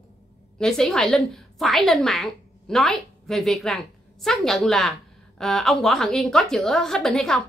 nghệ sĩ hoài linh phải lên mạng nói về việc rằng xác nhận là uh, ông võ hằng yên có chữa hết bệnh hay không?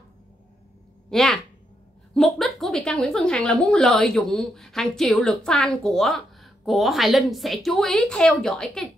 Nha. Mục đích của bị can nguyễn phương hằng là muốn lợi dụng hàng triệu lượt fan của của hoài linh sẽ chú ý theo dõi cái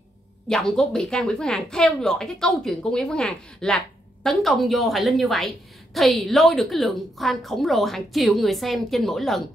giọng của bị can nguyễn phương hằng theo dõi cái câu chuyện của nguyễn phương hằng là tấn công vô hoài linh như vậy thì lôi được cái lượng fan khổng lồ hàng triệu người xem trên mỗi lần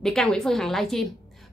bị can nguyễn phương hằng livestream.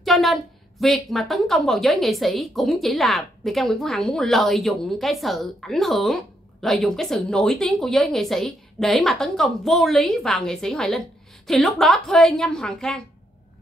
Cho nên việc mà tấn công vào giới nghệ sĩ cũng chỉ là bị can nguyễn phương hằng muốn lợi dụng cái sự ảnh hưởng, lợi dụng cái sự nổi tiếng của giới nghệ sĩ để mà tấn công vô lý vào nghệ sĩ hoài linh. Thì lúc đó thuê nhâm hoàng khang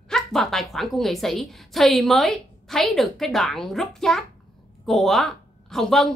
hắt vào tài khoản của nghệ sĩ thì mới thấy được cái đoạn group chat của hồng vân,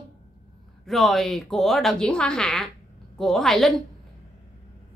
rồi của đạo diễn hoa hạ, của hoài linh,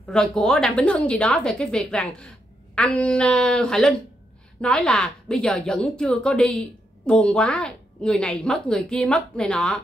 rồi của đàm vĩnh hưng gì đó về cái việc rằng anh ờ, hoài linh nói là bây giờ vẫn chưa có đi, buồn quá, người này mất, người kia mất này nọ.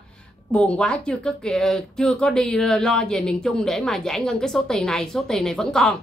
Buồn quá, chưa có ờ, chưa có đi lo về miền Trung để mà giải ngân cái số tiền này, số tiền này vẫn còn.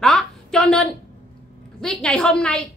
Đó, cho nên việc ngày hôm nay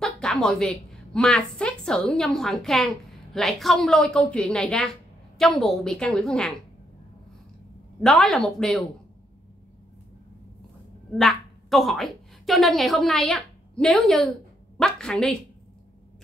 tất cả mọi việc mà xét xử nhâm hoàng khang lại không lôi câu chuyện này ra trong vụ bị can nguyễn phương hằng. Đó là một điều đặt câu hỏi. Cho nên ngày hôm nay á, nếu như bắt hằng đi.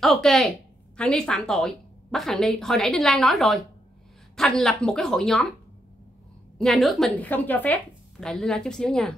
Ok hằng đi phạm tội. Bắt hằng đi. Hồi nãy đinh lan nói rồi. Thành lập một cái hội nhóm. Nhà nước mình thì không cho phép. Đại linh lan chút xíu nha.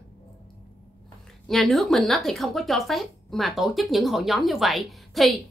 Nhà nước mình thì không có cho phép mà tổ chức những hội nhóm như vậy. Thì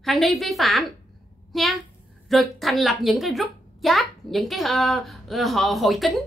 hằng đi vi phạm nha. Rồi thành lập những cái group chat những cái uh, hội kính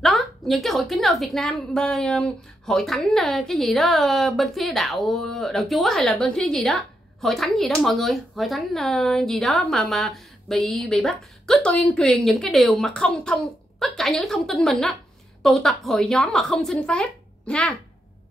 đó, những cái hội kính ở Việt Nam um, hội thánh ờ, cái gì đó ờ, bên phía đạo đạo Chúa hay là bên phía gì đó. Hội thánh gì đó mọi người, hội thánh ờ, gì đó mà mà bị bị bắt. Cứ tuyên truyền những cái điều mà không thông, tất cả những thông tin mình á, tụ tập hội nhóm mà không xin phép, ha,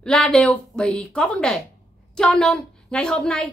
là đều bị có vấn đề. Cho nên, ngày hôm nay,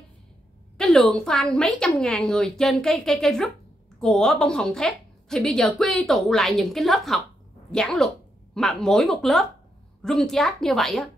cái lượng fan mấy trăm ngàn người trên cái cái cái group của bông hồng thép, thì bây giờ quy tụ lại những cái lớp học giảng luật mà mỗi một lớp room chat như vậy á,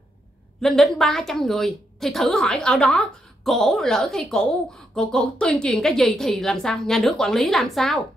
lên đến 300 người, thì thử hỏi ở đó, cổ lỡ khi cổ cổ cổ tuyên truyền cái gì thì làm sao? Nhà nước quản lý làm sao?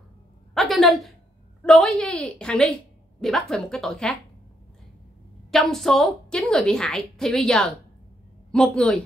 Đó, cho nên đối với hàng đi bị bắt về một cái tội khác. Trong số 9 người bị hại, thì bây giờ một người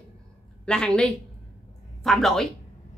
là hàng ni. Phạm lỗi.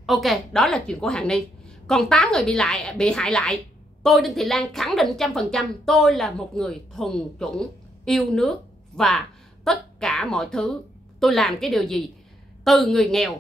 Ok, đó là chuyện của hàng ni. Còn 8 người bị lại, bị hại lại tôi đinh thị lan khẳng định trăm phần trăm tôi là một người thuần chuẩn yêu nước và tất cả mọi thứ. Tôi làm cái điều gì? Từ người nghèo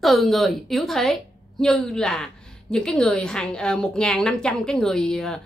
từ người yếu thế như là những cái người hàng ờ, một ngàn năm trăm cái người à,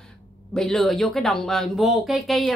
bị lừa vô cái đồng à, vô cái cái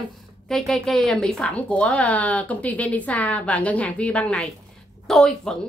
cái cái cái mỹ phẩm của công ty Venisa và ngân hàng VPBank này. Tôi vẫn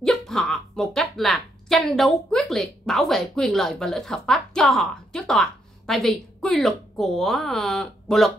giúp họ một cách là tranh đấu quyết liệt bảo vệ quyền lợi và lợi ích hợp pháp cho họ trước tòa. Tại vì quy luật của ờ, bộ luật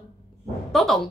tố tụng,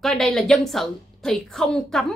coi đây là dân sự thì không cấm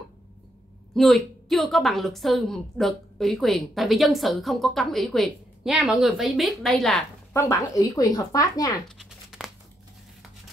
người chưa có bằng luật sư được ủy quyền. Tại vì dân sự không có cấm ủy quyền. Nha, mọi người phải biết đây là văn bản ủy quyền hợp pháp nha.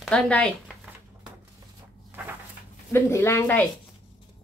Tên đây. Đinh thị lan đây.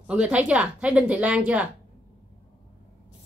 Mọi người thấy chưa? Thấy đinh thị lan chưa?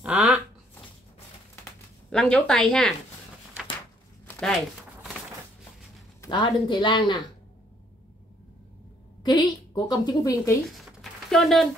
Đó lăn dấu tay ha. Đây. Đó đinh thị lan nè. Ký của công chứng viên ký. Cho nên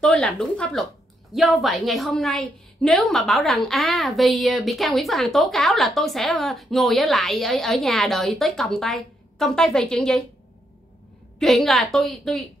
tôi làm đúng pháp luật. Do vậy ngày hôm nay nếu mà bảo rằng à vì à, bị can Nguyễn Phương Hằng tố cáo là tôi sẽ ờ, ngồi ở lại ở, ở nhà đợi tới còng tay. Còng tay về chuyện gì? Chuyện là tôi tôi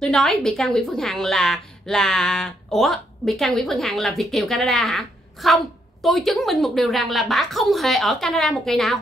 tôi nói bị can Nguyễn Phương Hằng là là ủa bị can Nguyễn Phương Hằng là Việt kiều Canada hả? Không tôi chứng minh một điều rằng là bà không hề ở Canada một ngày nào.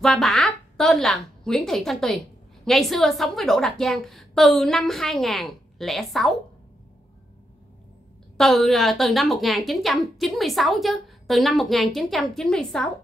Và bà tên là Nguyễn Thị Thanh Tuyền, ngày xưa sống với Đỗ Đạt Giang từ năm 2006 từ ờ, từ năm 1996 chứ, từ năm 1996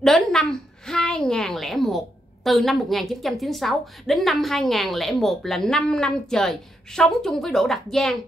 đến năm 2001 từ năm 1996 đến năm 2001 là 5 năm trời sống chung với Đỗ Đạt Giang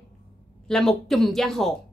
là một chùm giang hồ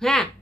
ha.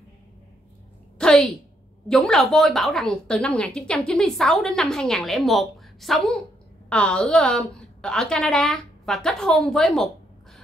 Thì Dũng Lò Vôi bảo rằng từ năm 1996 đến năm 2001 sống ở ờ, ở Canada và kết hôn với một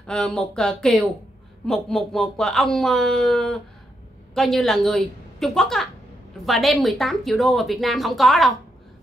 ờ, một ờ, kiều, một một một ông coi như là người Trung Quốc á, và đem 18 triệu đô vào Việt Nam. Không có đâu.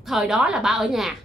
Thời đó là bà ở nhà.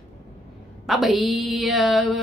Bà bị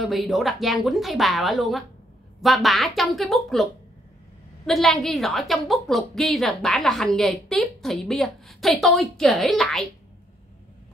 bị đổ đặc gian quýnh thấy bà bà luôn á. Và bà trong cái bút lục Đinh Lan ghi rõ trong bút lục ghi rằng bà là hành nghề tiếp thị bia. Thì tôi kể lại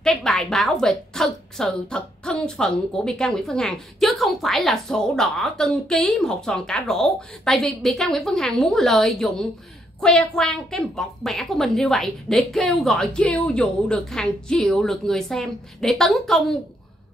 cái bài báo về thực sự, thật thân phận của bị can Nguyễn Phương Hằng. Chứ không phải là sổ đỏ, cân ký một sòn cả rổ. Tại vì bị can Nguyễn Phương Hằng muốn lợi dụng khoe khoang cái bọt mẻ của mình như vậy để kêu gọi chiêu dụ được hàng triệu lượt người xem, để tấn công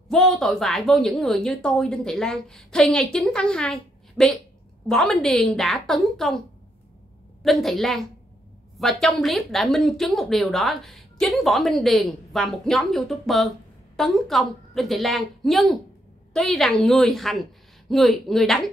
vô tội vại vô những người như tôi, Đinh Thị Lan. Thì ngày 9 tháng 2 bị Võ Minh Điền đã tấn công Đinh Thị Lan. Và trong clip đã minh chứng một điều đó. Chính Võ Minh Điền và một nhóm youtuber tấn công Đinh Thị Lan. Nhưng tuy rằng người hành, người người đánh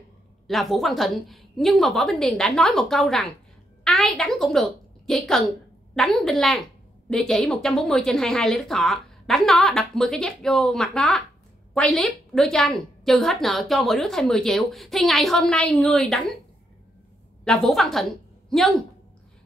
là Vũ Văn Thịnh, nhưng mà Võ Minh Điền đã nói một câu rằng ai đánh cũng được, chỉ cần đánh Đinh Lan. Địa chỉ 140 trên 22 Lê Đức Thọ. Đánh nó, đập 10 cái dép vô mặt nó. Quay clip đưa cho anh trừ hết nợ cho mỗi đứa thêm 10 triệu, thì ngày hôm nay người đánh là Vũ Văn Thịnh. Nhưng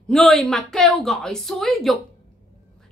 người mà kêu gọi suối dục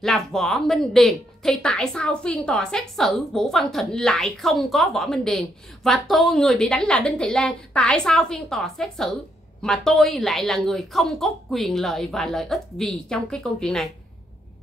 là Võ Minh Điền. Thì tại sao phiên tòa xét xử Vũ Văn Thịnh lại không có Võ Minh Điền? Và tôi, người bị đánh là Đinh Thị Lan, tại sao phiên tòa xét xử mà tôi lại là người không có quyền lợi và lợi ích vì trong cái câu chuyện này?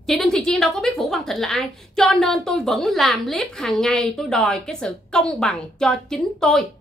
Chị Đinh Thị Chiên đâu có biết Vũ Văn Thịnh là ai. Cho nên tôi vẫn làm clip hàng ngày, tôi đòi cái sự công bằng cho chính tôi.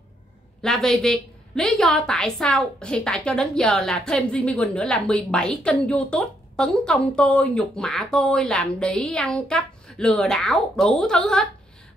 Là về việc, lý do tại sao, hiện tại cho đến giờ là thêm Jimmy Quỳnh nữa là 17 kênh YouTube tấn công tôi, nhục mạ tôi, làm để ăn cắp, lừa đảo, đủ thứ hết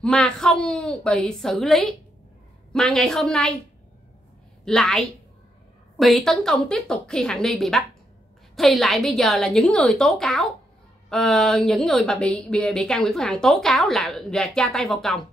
mà không bị xử lý. Mà ngày hôm nay lại bị tấn công tiếp tục khi hằng ni bị bắt. Thì lại bây giờ là những người tố cáo uh, những người mà bị bị bị can nguyễn phương hằng tố cáo là, là cha tay vào còng.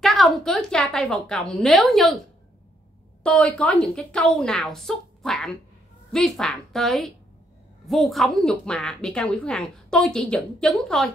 Các ông cứ cha tay vào còng. Nếu như tôi có những cái câu nào xúc phạm vi phạm tới vu khống nhục mạ bị can Nguyễn Phương Hằng tôi chỉ dẫn chứng thôi.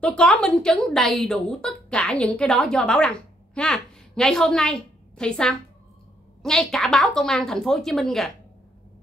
Tôi có minh chứng đầy đủ tất cả những cái đó do báo đăng ha. Ngày hôm nay thì sao? Ngay cả báo công an thành phố Hồ Chí Minh kìa.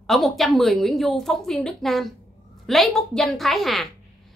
Ở 110 Nguyễn Du phóng viên Đức Nam lấy bút danh Thái Hà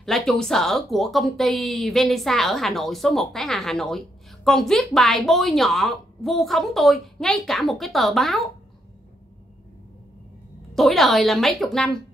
là trụ sở của công ty Venesa ở Hà Nội, số 1 Thái Hà Hà Nội. Còn viết bài bôi nhọ vu khống tôi ngay cả một cái tờ báo. Tuổi đời là mấy chục năm?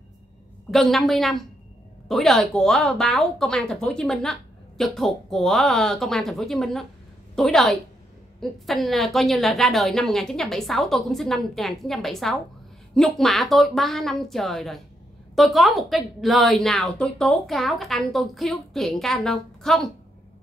Gần 50 năm. Tuổi đời của báo công an thành phố Hồ Chí Minh đó trực thuộc của ờ, công an thành phố Hồ Chí Minh đó tuổi đời sinh ờ, coi như là ra đời năm 1976 tôi cũng sinh năm 1976 nhục mạ tôi 3 năm trời rồi tôi có một cái lời nào tôi tố cáo các anh tôi khiếu kiện các anh không? Không.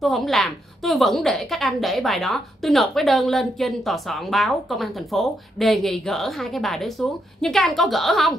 Tôi không làm. Tôi vẫn để các anh để bài đó. Tôi nộp cái đơn lên trên tòa soạn báo công an thành phố đề nghị gỡ hai cái bài đấy xuống. Nhưng các anh có gỡ không?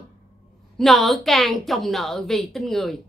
Nợ càng chồng nợ vì tin người.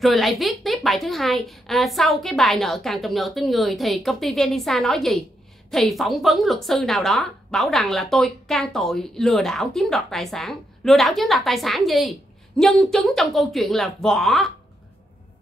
Rồi lại viết tiếp bài thứ hai. À, sau cái bài nợ càng chồng nợ tin người thì công ty Venisa nói gì? Thì phỏng vấn luật sư nào đó bảo rằng là tôi can tội lừa đảo chiếm đoạt tài sản. Lừa đảo chiếm đoạt tài sản gì? Nhân chứng trong câu chuyện là võ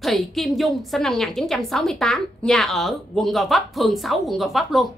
Thị Kim Dung sinh năm 1968 nhà ở quận Gò Vấp, phường 6 quận Gò Vấp luôn.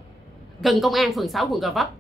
Gần công an phường 6 quận Gò Vấp.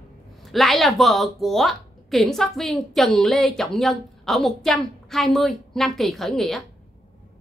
Lại là vợ của kiểm soát viên Trần Lê Trọng Nhân ở 120 Nam Kỳ khởi nghĩa.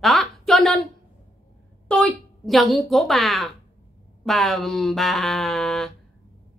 Đó, cho nên tôi nhận của bà bà bà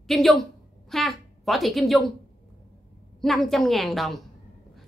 Kim Dung, ha, Võ Thị Kim Dung 500 ngàn đồng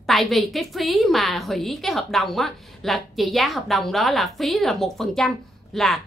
tại vì cái phí mà hủy cái hợp đồng á, là trị giá hợp đồng đó là phí là một phần trăm là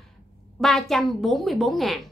344 ngàn.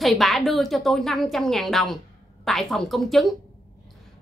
Thì bà đưa cho tôi 500 ngàn đồng tại phòng công chứng.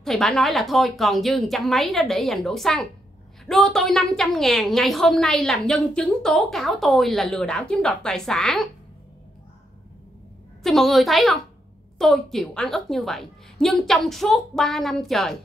Thì bà nói là thôi, còn dư trăm mấy đó để dành đổ xăng. Đưa tôi 500 ngàn, ngày hôm nay làm nhân chứng tố cáo tôi là lừa đảo chiếm đoạt tài sản. Thì mọi người thấy không? Tôi chịu ăn ức như vậy. Nhưng trong suốt 3 năm trời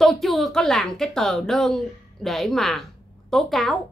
tôi chưa có làm cái tờ đơn để mà tố cáo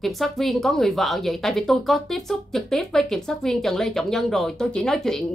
kiểm sát viên có người vợ vậy. Tại vì tôi có tiếp xúc trực tiếp với kiểm sát viên Trần Lê Trọng Nhân rồi. Tôi chỉ nói chuyện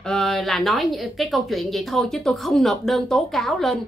uh, là nói cái câu chuyện vậy thôi chứ tôi không nộp đơn tố cáo lên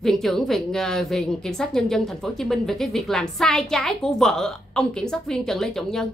viện trưởng viện uh, viện kiểm sát nhân dân thành phố Hồ Chí Minh về cái việc làm sai trái của vợ ông kiểm sát viên Trần Lê Trọng Nhân.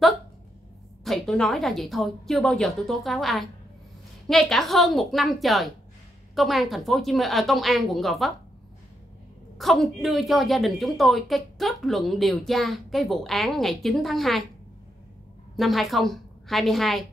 Tức thì tôi nói ra vậy thôi chưa bao giờ tôi tố cáo ai. Ngay cả hơn một năm trời công an thành phố Hồ Chí Minh à, công an quận Gò Vấp không đưa cho gia đình chúng tôi cái kết luận điều tra cái vụ án ngày 9 tháng 2 năm 2022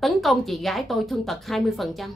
tấn công chị gái tôi thương tật 20%.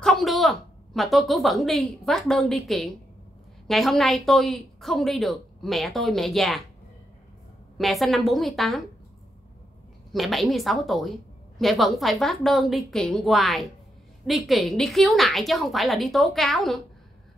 Không đưa mà tôi cứ vẫn đi vác đơn đi kiện. Ngày hôm nay tôi không đi được, mẹ tôi mẹ già. Mẹ sinh năm 48. Mẹ 76 tuổi. Mẹ vẫn phải vác đơn đi kiện hoài. Đi kiện, đi khiếu nại chứ không phải là đi tố cáo nữa.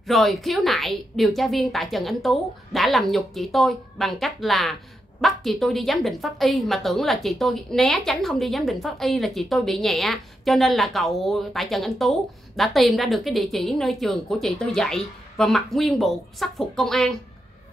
Rồi khiếu nại điều tra viên tại Trần Anh Tú đã làm nhục chị tôi bằng cách là bắt chị tôi đi giám định pháp y mà tưởng là chị tôi né tránh không đi giám định pháp y là chị tôi bị nhẹ. Cho nên là cậu tại Trần Anh Tú đã tìm ra được cái địa chỉ nơi trường của chị tôi dạy và mặc nguyên bộ sắc phục công an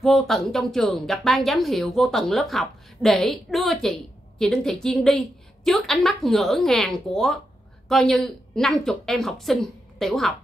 vô tận trong trường gặp ban giám hiệu vô tận lớp học để đưa chị chị Đinh Thị Chiên đi trước ánh mắt ngỡ ngàng của coi như 50 em học sinh tiểu học.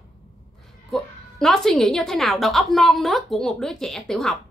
Nó suy nghĩ như thế nào? Đầu óc non nớt của một đứa trẻ tiểu học.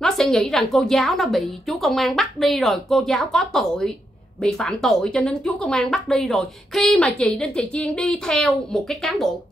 Nó sẽ nghĩ rằng cô giáo nó bị chú công an bắt đi rồi, cô giáo có tội, bị phạm tội cho nên chú công an bắt đi rồi. Khi mà chị đinh thị chiên đi theo một cái cán bộ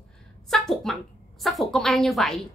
sắc phục mặt sắc phục công an như vậy,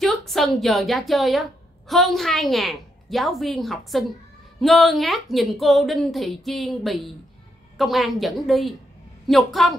trước sân giờ ra chơi á, hơn 2.000 giáo viên học sinh ngơ ngác nhìn cô đinh thị chiên bị công an dẫn đi nhục không?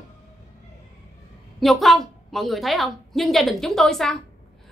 Nhục không? Mọi người thấy không? Nhưng gia đình chúng tôi sao?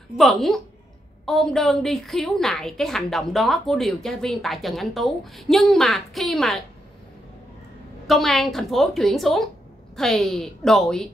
Vẫn ôm đơn đi khiếu nại cái hành động đó của điều tra viên tại Trần Anh Tú. Nhưng mà khi mà công an thành phố chuyển xuống, thì đội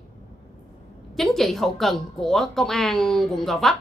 chính trị hậu cần của công an quận Gò Vấp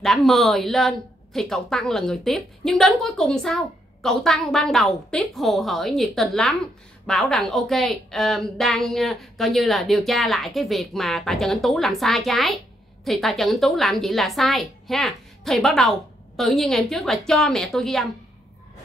đã mời lên thì cậu Tăng là người tiếp. Nhưng đến cuối cùng sao? Cậu Tăng ban đầu tiếp hồ hởi nhiệt tình lắm bảo rằng ok uh, đang uh, coi như là điều tra lại cái việc mà tại Trần Anh Tú làm sai trái. Thì tại Trần Anh Tú làm gì là sai ha. Thì bắt đầu tự nhiên ngày hôm trước là cho mẹ tôi ghi âm.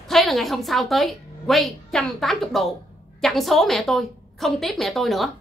Thế là ngày hôm sau tới quay 180 độ chặn số mẹ tôi không tiếp mẹ tôi nữa.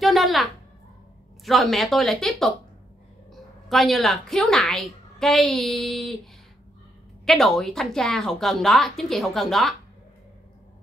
Cho nên là rồi mẹ tôi lại tiếp tục coi như là khiếu nại cái cái đội thanh tra hậu cần đó chính trị hậu cần đó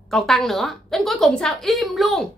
còn tăng nữa. Đến cuối cùng sao? Im luôn.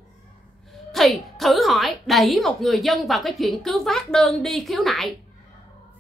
Thì thử hỏi, đẩy một người dân vào cái chuyện cứ vác đơn đi khiếu nại.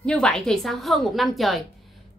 Như vậy thì sao? Hơn một năm trời.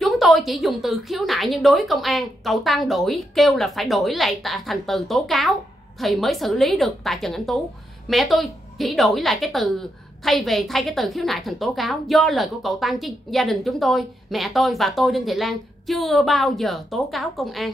Chúng tôi chỉ dùng từ khiếu nại nhưng đối công an, cậu tăng đổi, kêu là phải đổi lại thành từ tố cáo thì mới xử lý được tại trần anh tú. Mẹ tôi chỉ đổi lại cái từ, thay về thay cái từ khiếu nại thành tố cáo. Do lời của cậu tăng chứ gia đình chúng tôi, mẹ tôi và tôi đinh thị lan chưa bao giờ tố cáo công an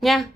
nha.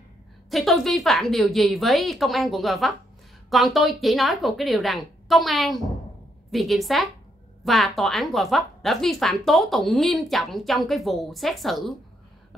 Thì tôi vi phạm điều gì với công an quận Gò Vấp? Còn tôi chỉ nói một cái điều rằng công an viện kiểm sát và tòa án Gò Vấp đã vi phạm tố tụng nghiêm trọng trong cái vụ xét xử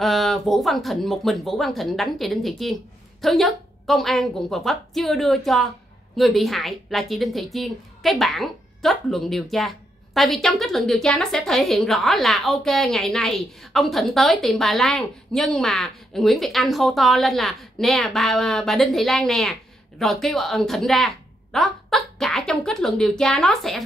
uh, Vũ Văn Thịnh một mình Vũ Văn Thịnh đánh chị Đinh Thị Chiên. Thứ nhất công an quận Gò Vấp chưa đưa cho người bị hại là chị Đinh Thị Chiên cái bản kết luận điều tra. Tại vì trong kết luận điều tra nó sẽ thể hiện rõ là ok ngày này ông Thịnh tới tìm bà Lan nhưng mà Nguyễn Việt Anh hô to lên là nè bà bà Đinh Thị Lan nè rồi kêu ông Thịnh ra. Đó, tất cả trong kết luận điều tra nó sẽ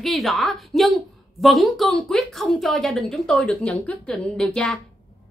ghi rõ nhưng vẫn cương quyết không cho gia đình chúng tôi được nhận quyết định điều tra.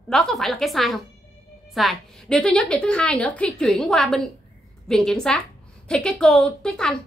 Đó có phải là cái sai không? Sai. Điều thứ nhất, điều thứ hai nữa khi chuyển qua bên viện kiểm sát thì cái cô Tuyết Thanh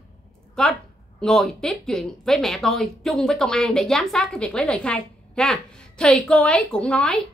có ngồi tiếp chuyện với mẹ tôi chung với công an để giám sát cái việc lấy lời khai, ha. Thì cô ấy cũng nói,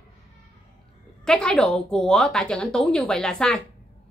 cái thái độ của tại trần anh tú như vậy là sai.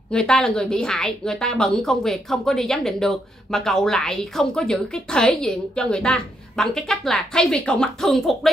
Người ta là người bị hại, người ta bận công việc, không có đi giám định được, mà cậu lại không có giữ cái thể diện cho người ta bằng cái cách là thay vì cậu mặc thường phục đi.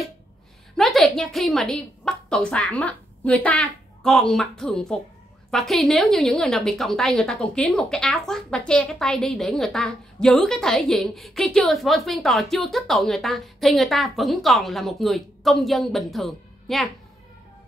Nói thiệt nha, khi mà đi bắt tội phạm á, người ta còn mặc thường phục và khi nếu như những người nào bị còng tay, người ta còn kiếm một cái áo khoác và che cái tay đi để người ta giữ cái thể diện. Khi chưa phiên tòa chưa kết tội người ta, thì người ta vẫn còn là một người công dân bình thường, nha.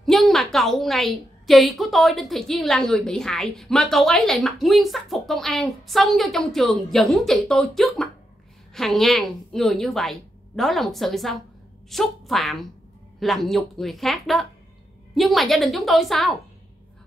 Nhưng mà cậu này, chị của tôi, đinh thị chiên là người bị hại, mà cậu ấy lại mặc nguyên sắc phục công an, xông vô trong trường, dẫn chị tôi trước mặt. Hàng ngàn người như vậy, đó là một sự sao? Xúc phạm, làm nhục người khác đó. Nhưng mà gia đình chúng tôi sao?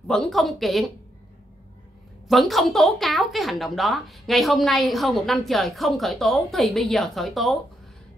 Vẫn không kiện, vẫn không tố cáo cái hành động đó. Ngày hôm nay hơn một năm trời không khởi tố thì bây giờ khởi tố.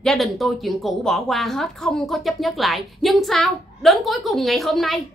Gia đình tôi chuyện cũ bỏ qua hết, không có chấp nhất lại. Nhưng sao? Đến cuối cùng ngày hôm nay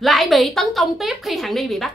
lại bị tấn công tiếp khi hàng đi bị bắt.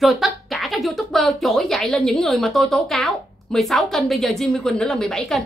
Rồi tất cả các youtuber trỗi dậy lên những người mà tôi tố cáo. 16 kênh, bây giờ Jimmy Quỳnh nữa là 17 kênh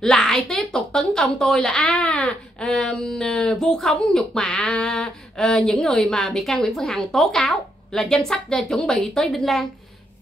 lại tiếp tục tấn công tôi là à, à, à, vu khống nhục mạ à, những người mà bị can Nguyễn Phương Hằng tố cáo là danh sách chuẩn bị tới Đinh Lan.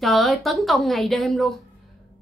Trời ơi tấn công ngày đêm luôn.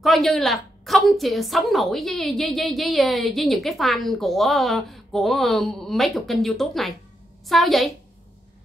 Coi như là không chỉ sống nổi với với với với, à, với những cái fan của của mấy chục kênh youtube này. Sao vậy?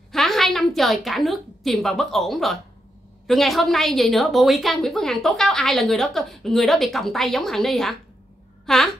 Hả? Hai năm trời cả nước chìm vào bất ổn rồi. Rồi ngày hôm nay vậy nữa bộ bị can nguyễn phương hằng tố cáo ai là người đó người đó bị còng tay giống hằng đi hả? Hả?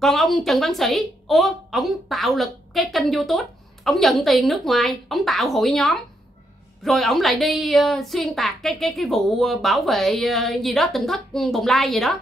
Còn ông trần văn sĩ ô ông tạo lực cái kênh youtube ông nhận tiền nước ngoài ông tạo hội nhóm. Rồi ông lại đi uh, xuyên tạc cái cái cái vụ ờ, bảo vệ uh, gì đó tỉnh thất ừ, bồng lai gì đó.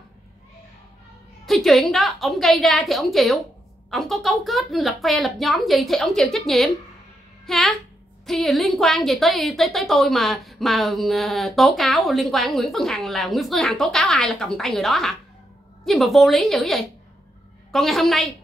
Thì chuyện đó ông gây ra thì ông chịu. Ông có cấu kết lập phe lập nhóm gì thì ông chịu trách nhiệm. Ha thì liên quan gì tới tới tới tôi mà mà uh, tố cáo liên quan Nguyễn Phương Hằng là Nguyễn Phương Hằng tố cáo ai là cầm tay người đó hả? Nhưng mà vô lý dữ vậy. Còn ngày hôm nay,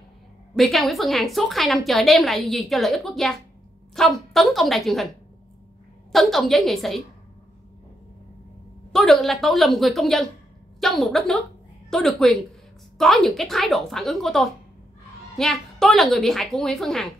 bị can Nguyễn Phương Hằng suốt 2 năm trời đem lại gì cho lợi ích quốc gia? Không, tấn công đài truyền hình, tấn công giới nghệ sĩ. Tôi được là tôi là một người công dân trong một đất nước. Tôi được quyền có những cái thái độ phản ứng của tôi. Nha, tôi là người bị hại của Nguyễn Phương Hằng.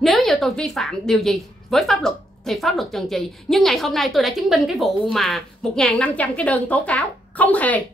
Nếu như tôi vi phạm điều gì với pháp luật thì pháp luật trừng trị. Nhưng ngày hôm nay tôi đã chứng minh cái vụ mà 1.500 cái đơn tố cáo không hề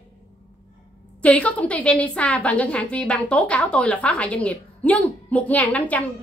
chỉ có công ty Venisa và ngân hàng VBank tố cáo tôi là phá hoại doanh nghiệp. Nhưng 1.500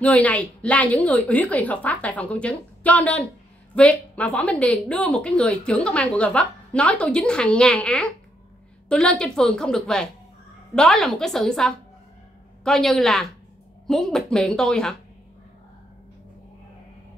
người này là những người ủy quyền hợp pháp tại phòng công chứng. Cho nên, việc mà võ minh điền đưa một cái người trưởng công an quận gò vấp nói tôi dính hàng ngàn án, tôi lên trên phường không được về, đó là một cái sự sao? Coi như là muốn bịt miệng tôi hả?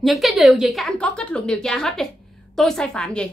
Những cái điều gì các anh có kết luận điều tra hết đi, tôi sai phạm gì?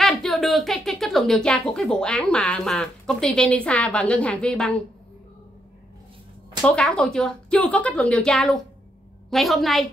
Các anh chưa đưa cái cái kết luận điều tra của cái vụ án mà mà công ty Venisa và ngân hàng VBank tố cáo tôi chưa? Chưa có kết luận điều tra luôn. Ngày hôm nay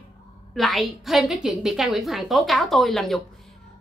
lại thêm cái chuyện bị can Nguyễn Phương Hằng tố cáo tôi làm nhục.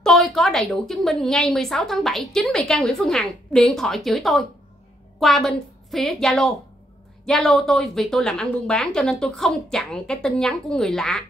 Tôi có đầy đủ chứng minh ngày 16 tháng 7 chính bị can Nguyễn Phương Hằng điện thoại chửi tôi qua bên phía Zalo. Zalo tôi vì tôi làm ăn buôn bán cho nên tôi không chặn cái tin nhắn của người lạ.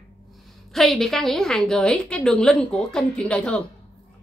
Thì bị can Nguyễn Hằng gửi cái đường link của kênh chuyện đời thường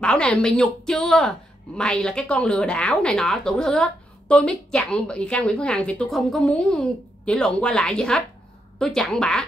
bảo này mày nhục chưa? Mày là cái con lừa đảo này nọ, đủ thứ hết. Tôi mới chặn bị can Nguyễn Phương Hằng vì tôi không có muốn chỉ luận qua lại gì hết. Tôi chặn bả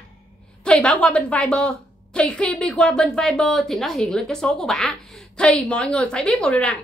thì bả qua bên Viber. Thì khi đi qua bên Viber thì nó hiện lên cái số của bả thì mọi người phải biết một điều rằng,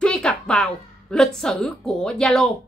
truy cập vào lịch sử của Zalo,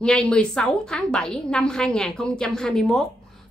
ngày 16 tháng 7 năm 2021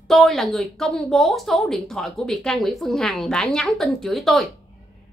tôi là người công bố số điện thoại của bị can Nguyễn Phương Hằng đã nhắn tin chửi tôi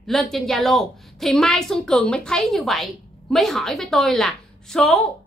lên trên Zalo, thì Mai Xuân Cường mới thấy như vậy, mới hỏi với tôi là số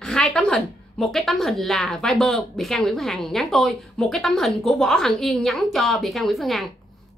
hai tấm hình. Một cái tấm hình là Viber, bị can Nguyễn Phương Hằng nhắn tôi. Một cái tấm hình của Võ Hằng Yên nhắn cho bị can Nguyễn Phương Hằng.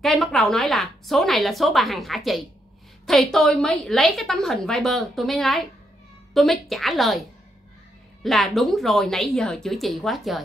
Cái bắt đầu nói là số này là số bà Hằng hả chị. Thì tôi mới lấy cái tấm hình Viber, tôi mới nói tôi mới trả lời là đúng rồi, nãy giờ chửi chị quá trời.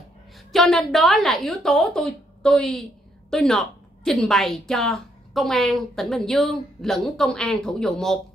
Cho nên đó là yếu tố tôi tôi tôi nộp trình bày cho công an tỉnh Bình Dương lẫn công an thủ dầu một.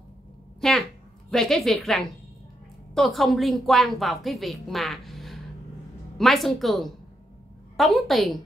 Ha, về cái việc rằng tôi không liên quan vào cái việc mà Mai Xuân Cường tống tiền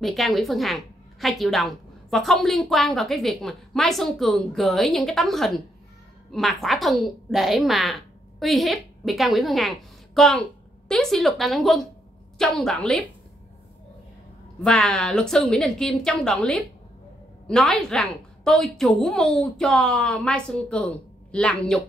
bị can Nguyễn Phương Hằng 2 triệu đồng và không liên quan vào cái việc mà Mai Xuân Cường gửi những cái tấm hình mà khỏa thân để mà uy hiếp bị can Nguyễn Phương Hằng. Còn tiến sĩ luật đặng anh quân trong đoạn clip và luật sư Nguyễn Đình Kim trong đoạn clip nói rằng tôi chủ mưu cho Mai Xuân Cường làm nhục.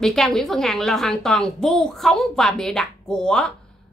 Bị can Nguyễn Phương Hằng là hoàn toàn vu khống và bịa đặt của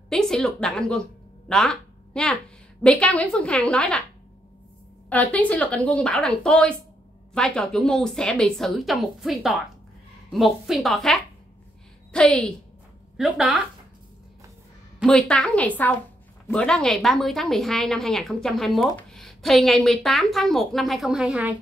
tiến sĩ luật đặng anh quân. Đó nha. Bị can Nguyễn Phương Hằng nói là uh, tiến sĩ luật anh quân bảo rằng tôi vai trò chủ mưu sẽ bị xử trong một phiên tòa một phiên tòa khác. Thì lúc đó 18 ngày sau bữa đó ngày 30 tháng 12 năm 2021 thì ngày 18 tháng 1 năm 2022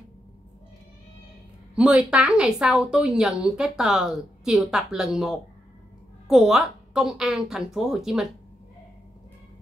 18 ngày sau tôi nhận cái tờ triệu tập lần 1 của công an thành phố Hồ Chí Minh.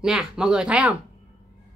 Nè, mọi người thấy không?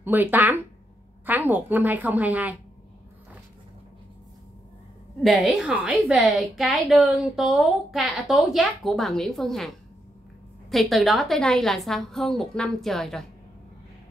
18 tháng 1 năm 2022. để hỏi về cái đơn tố ca, tố giác của bà Nguyễn Phương Hằng thì từ đó tới đây là sao hơn một năm trời rồi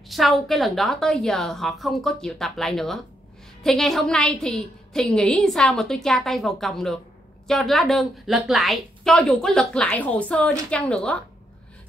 sau cái lần đó tới giờ họ không có chịu tập lại nữa. Thì ngày hôm nay thì thì nghĩ sao mà tôi cha tay vào còng được? Cho lá đơn, lật lại, cho dù có lật lại hồ sơ đi chăng nữa,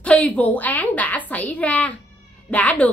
thì vụ án đã xảy ra, đã được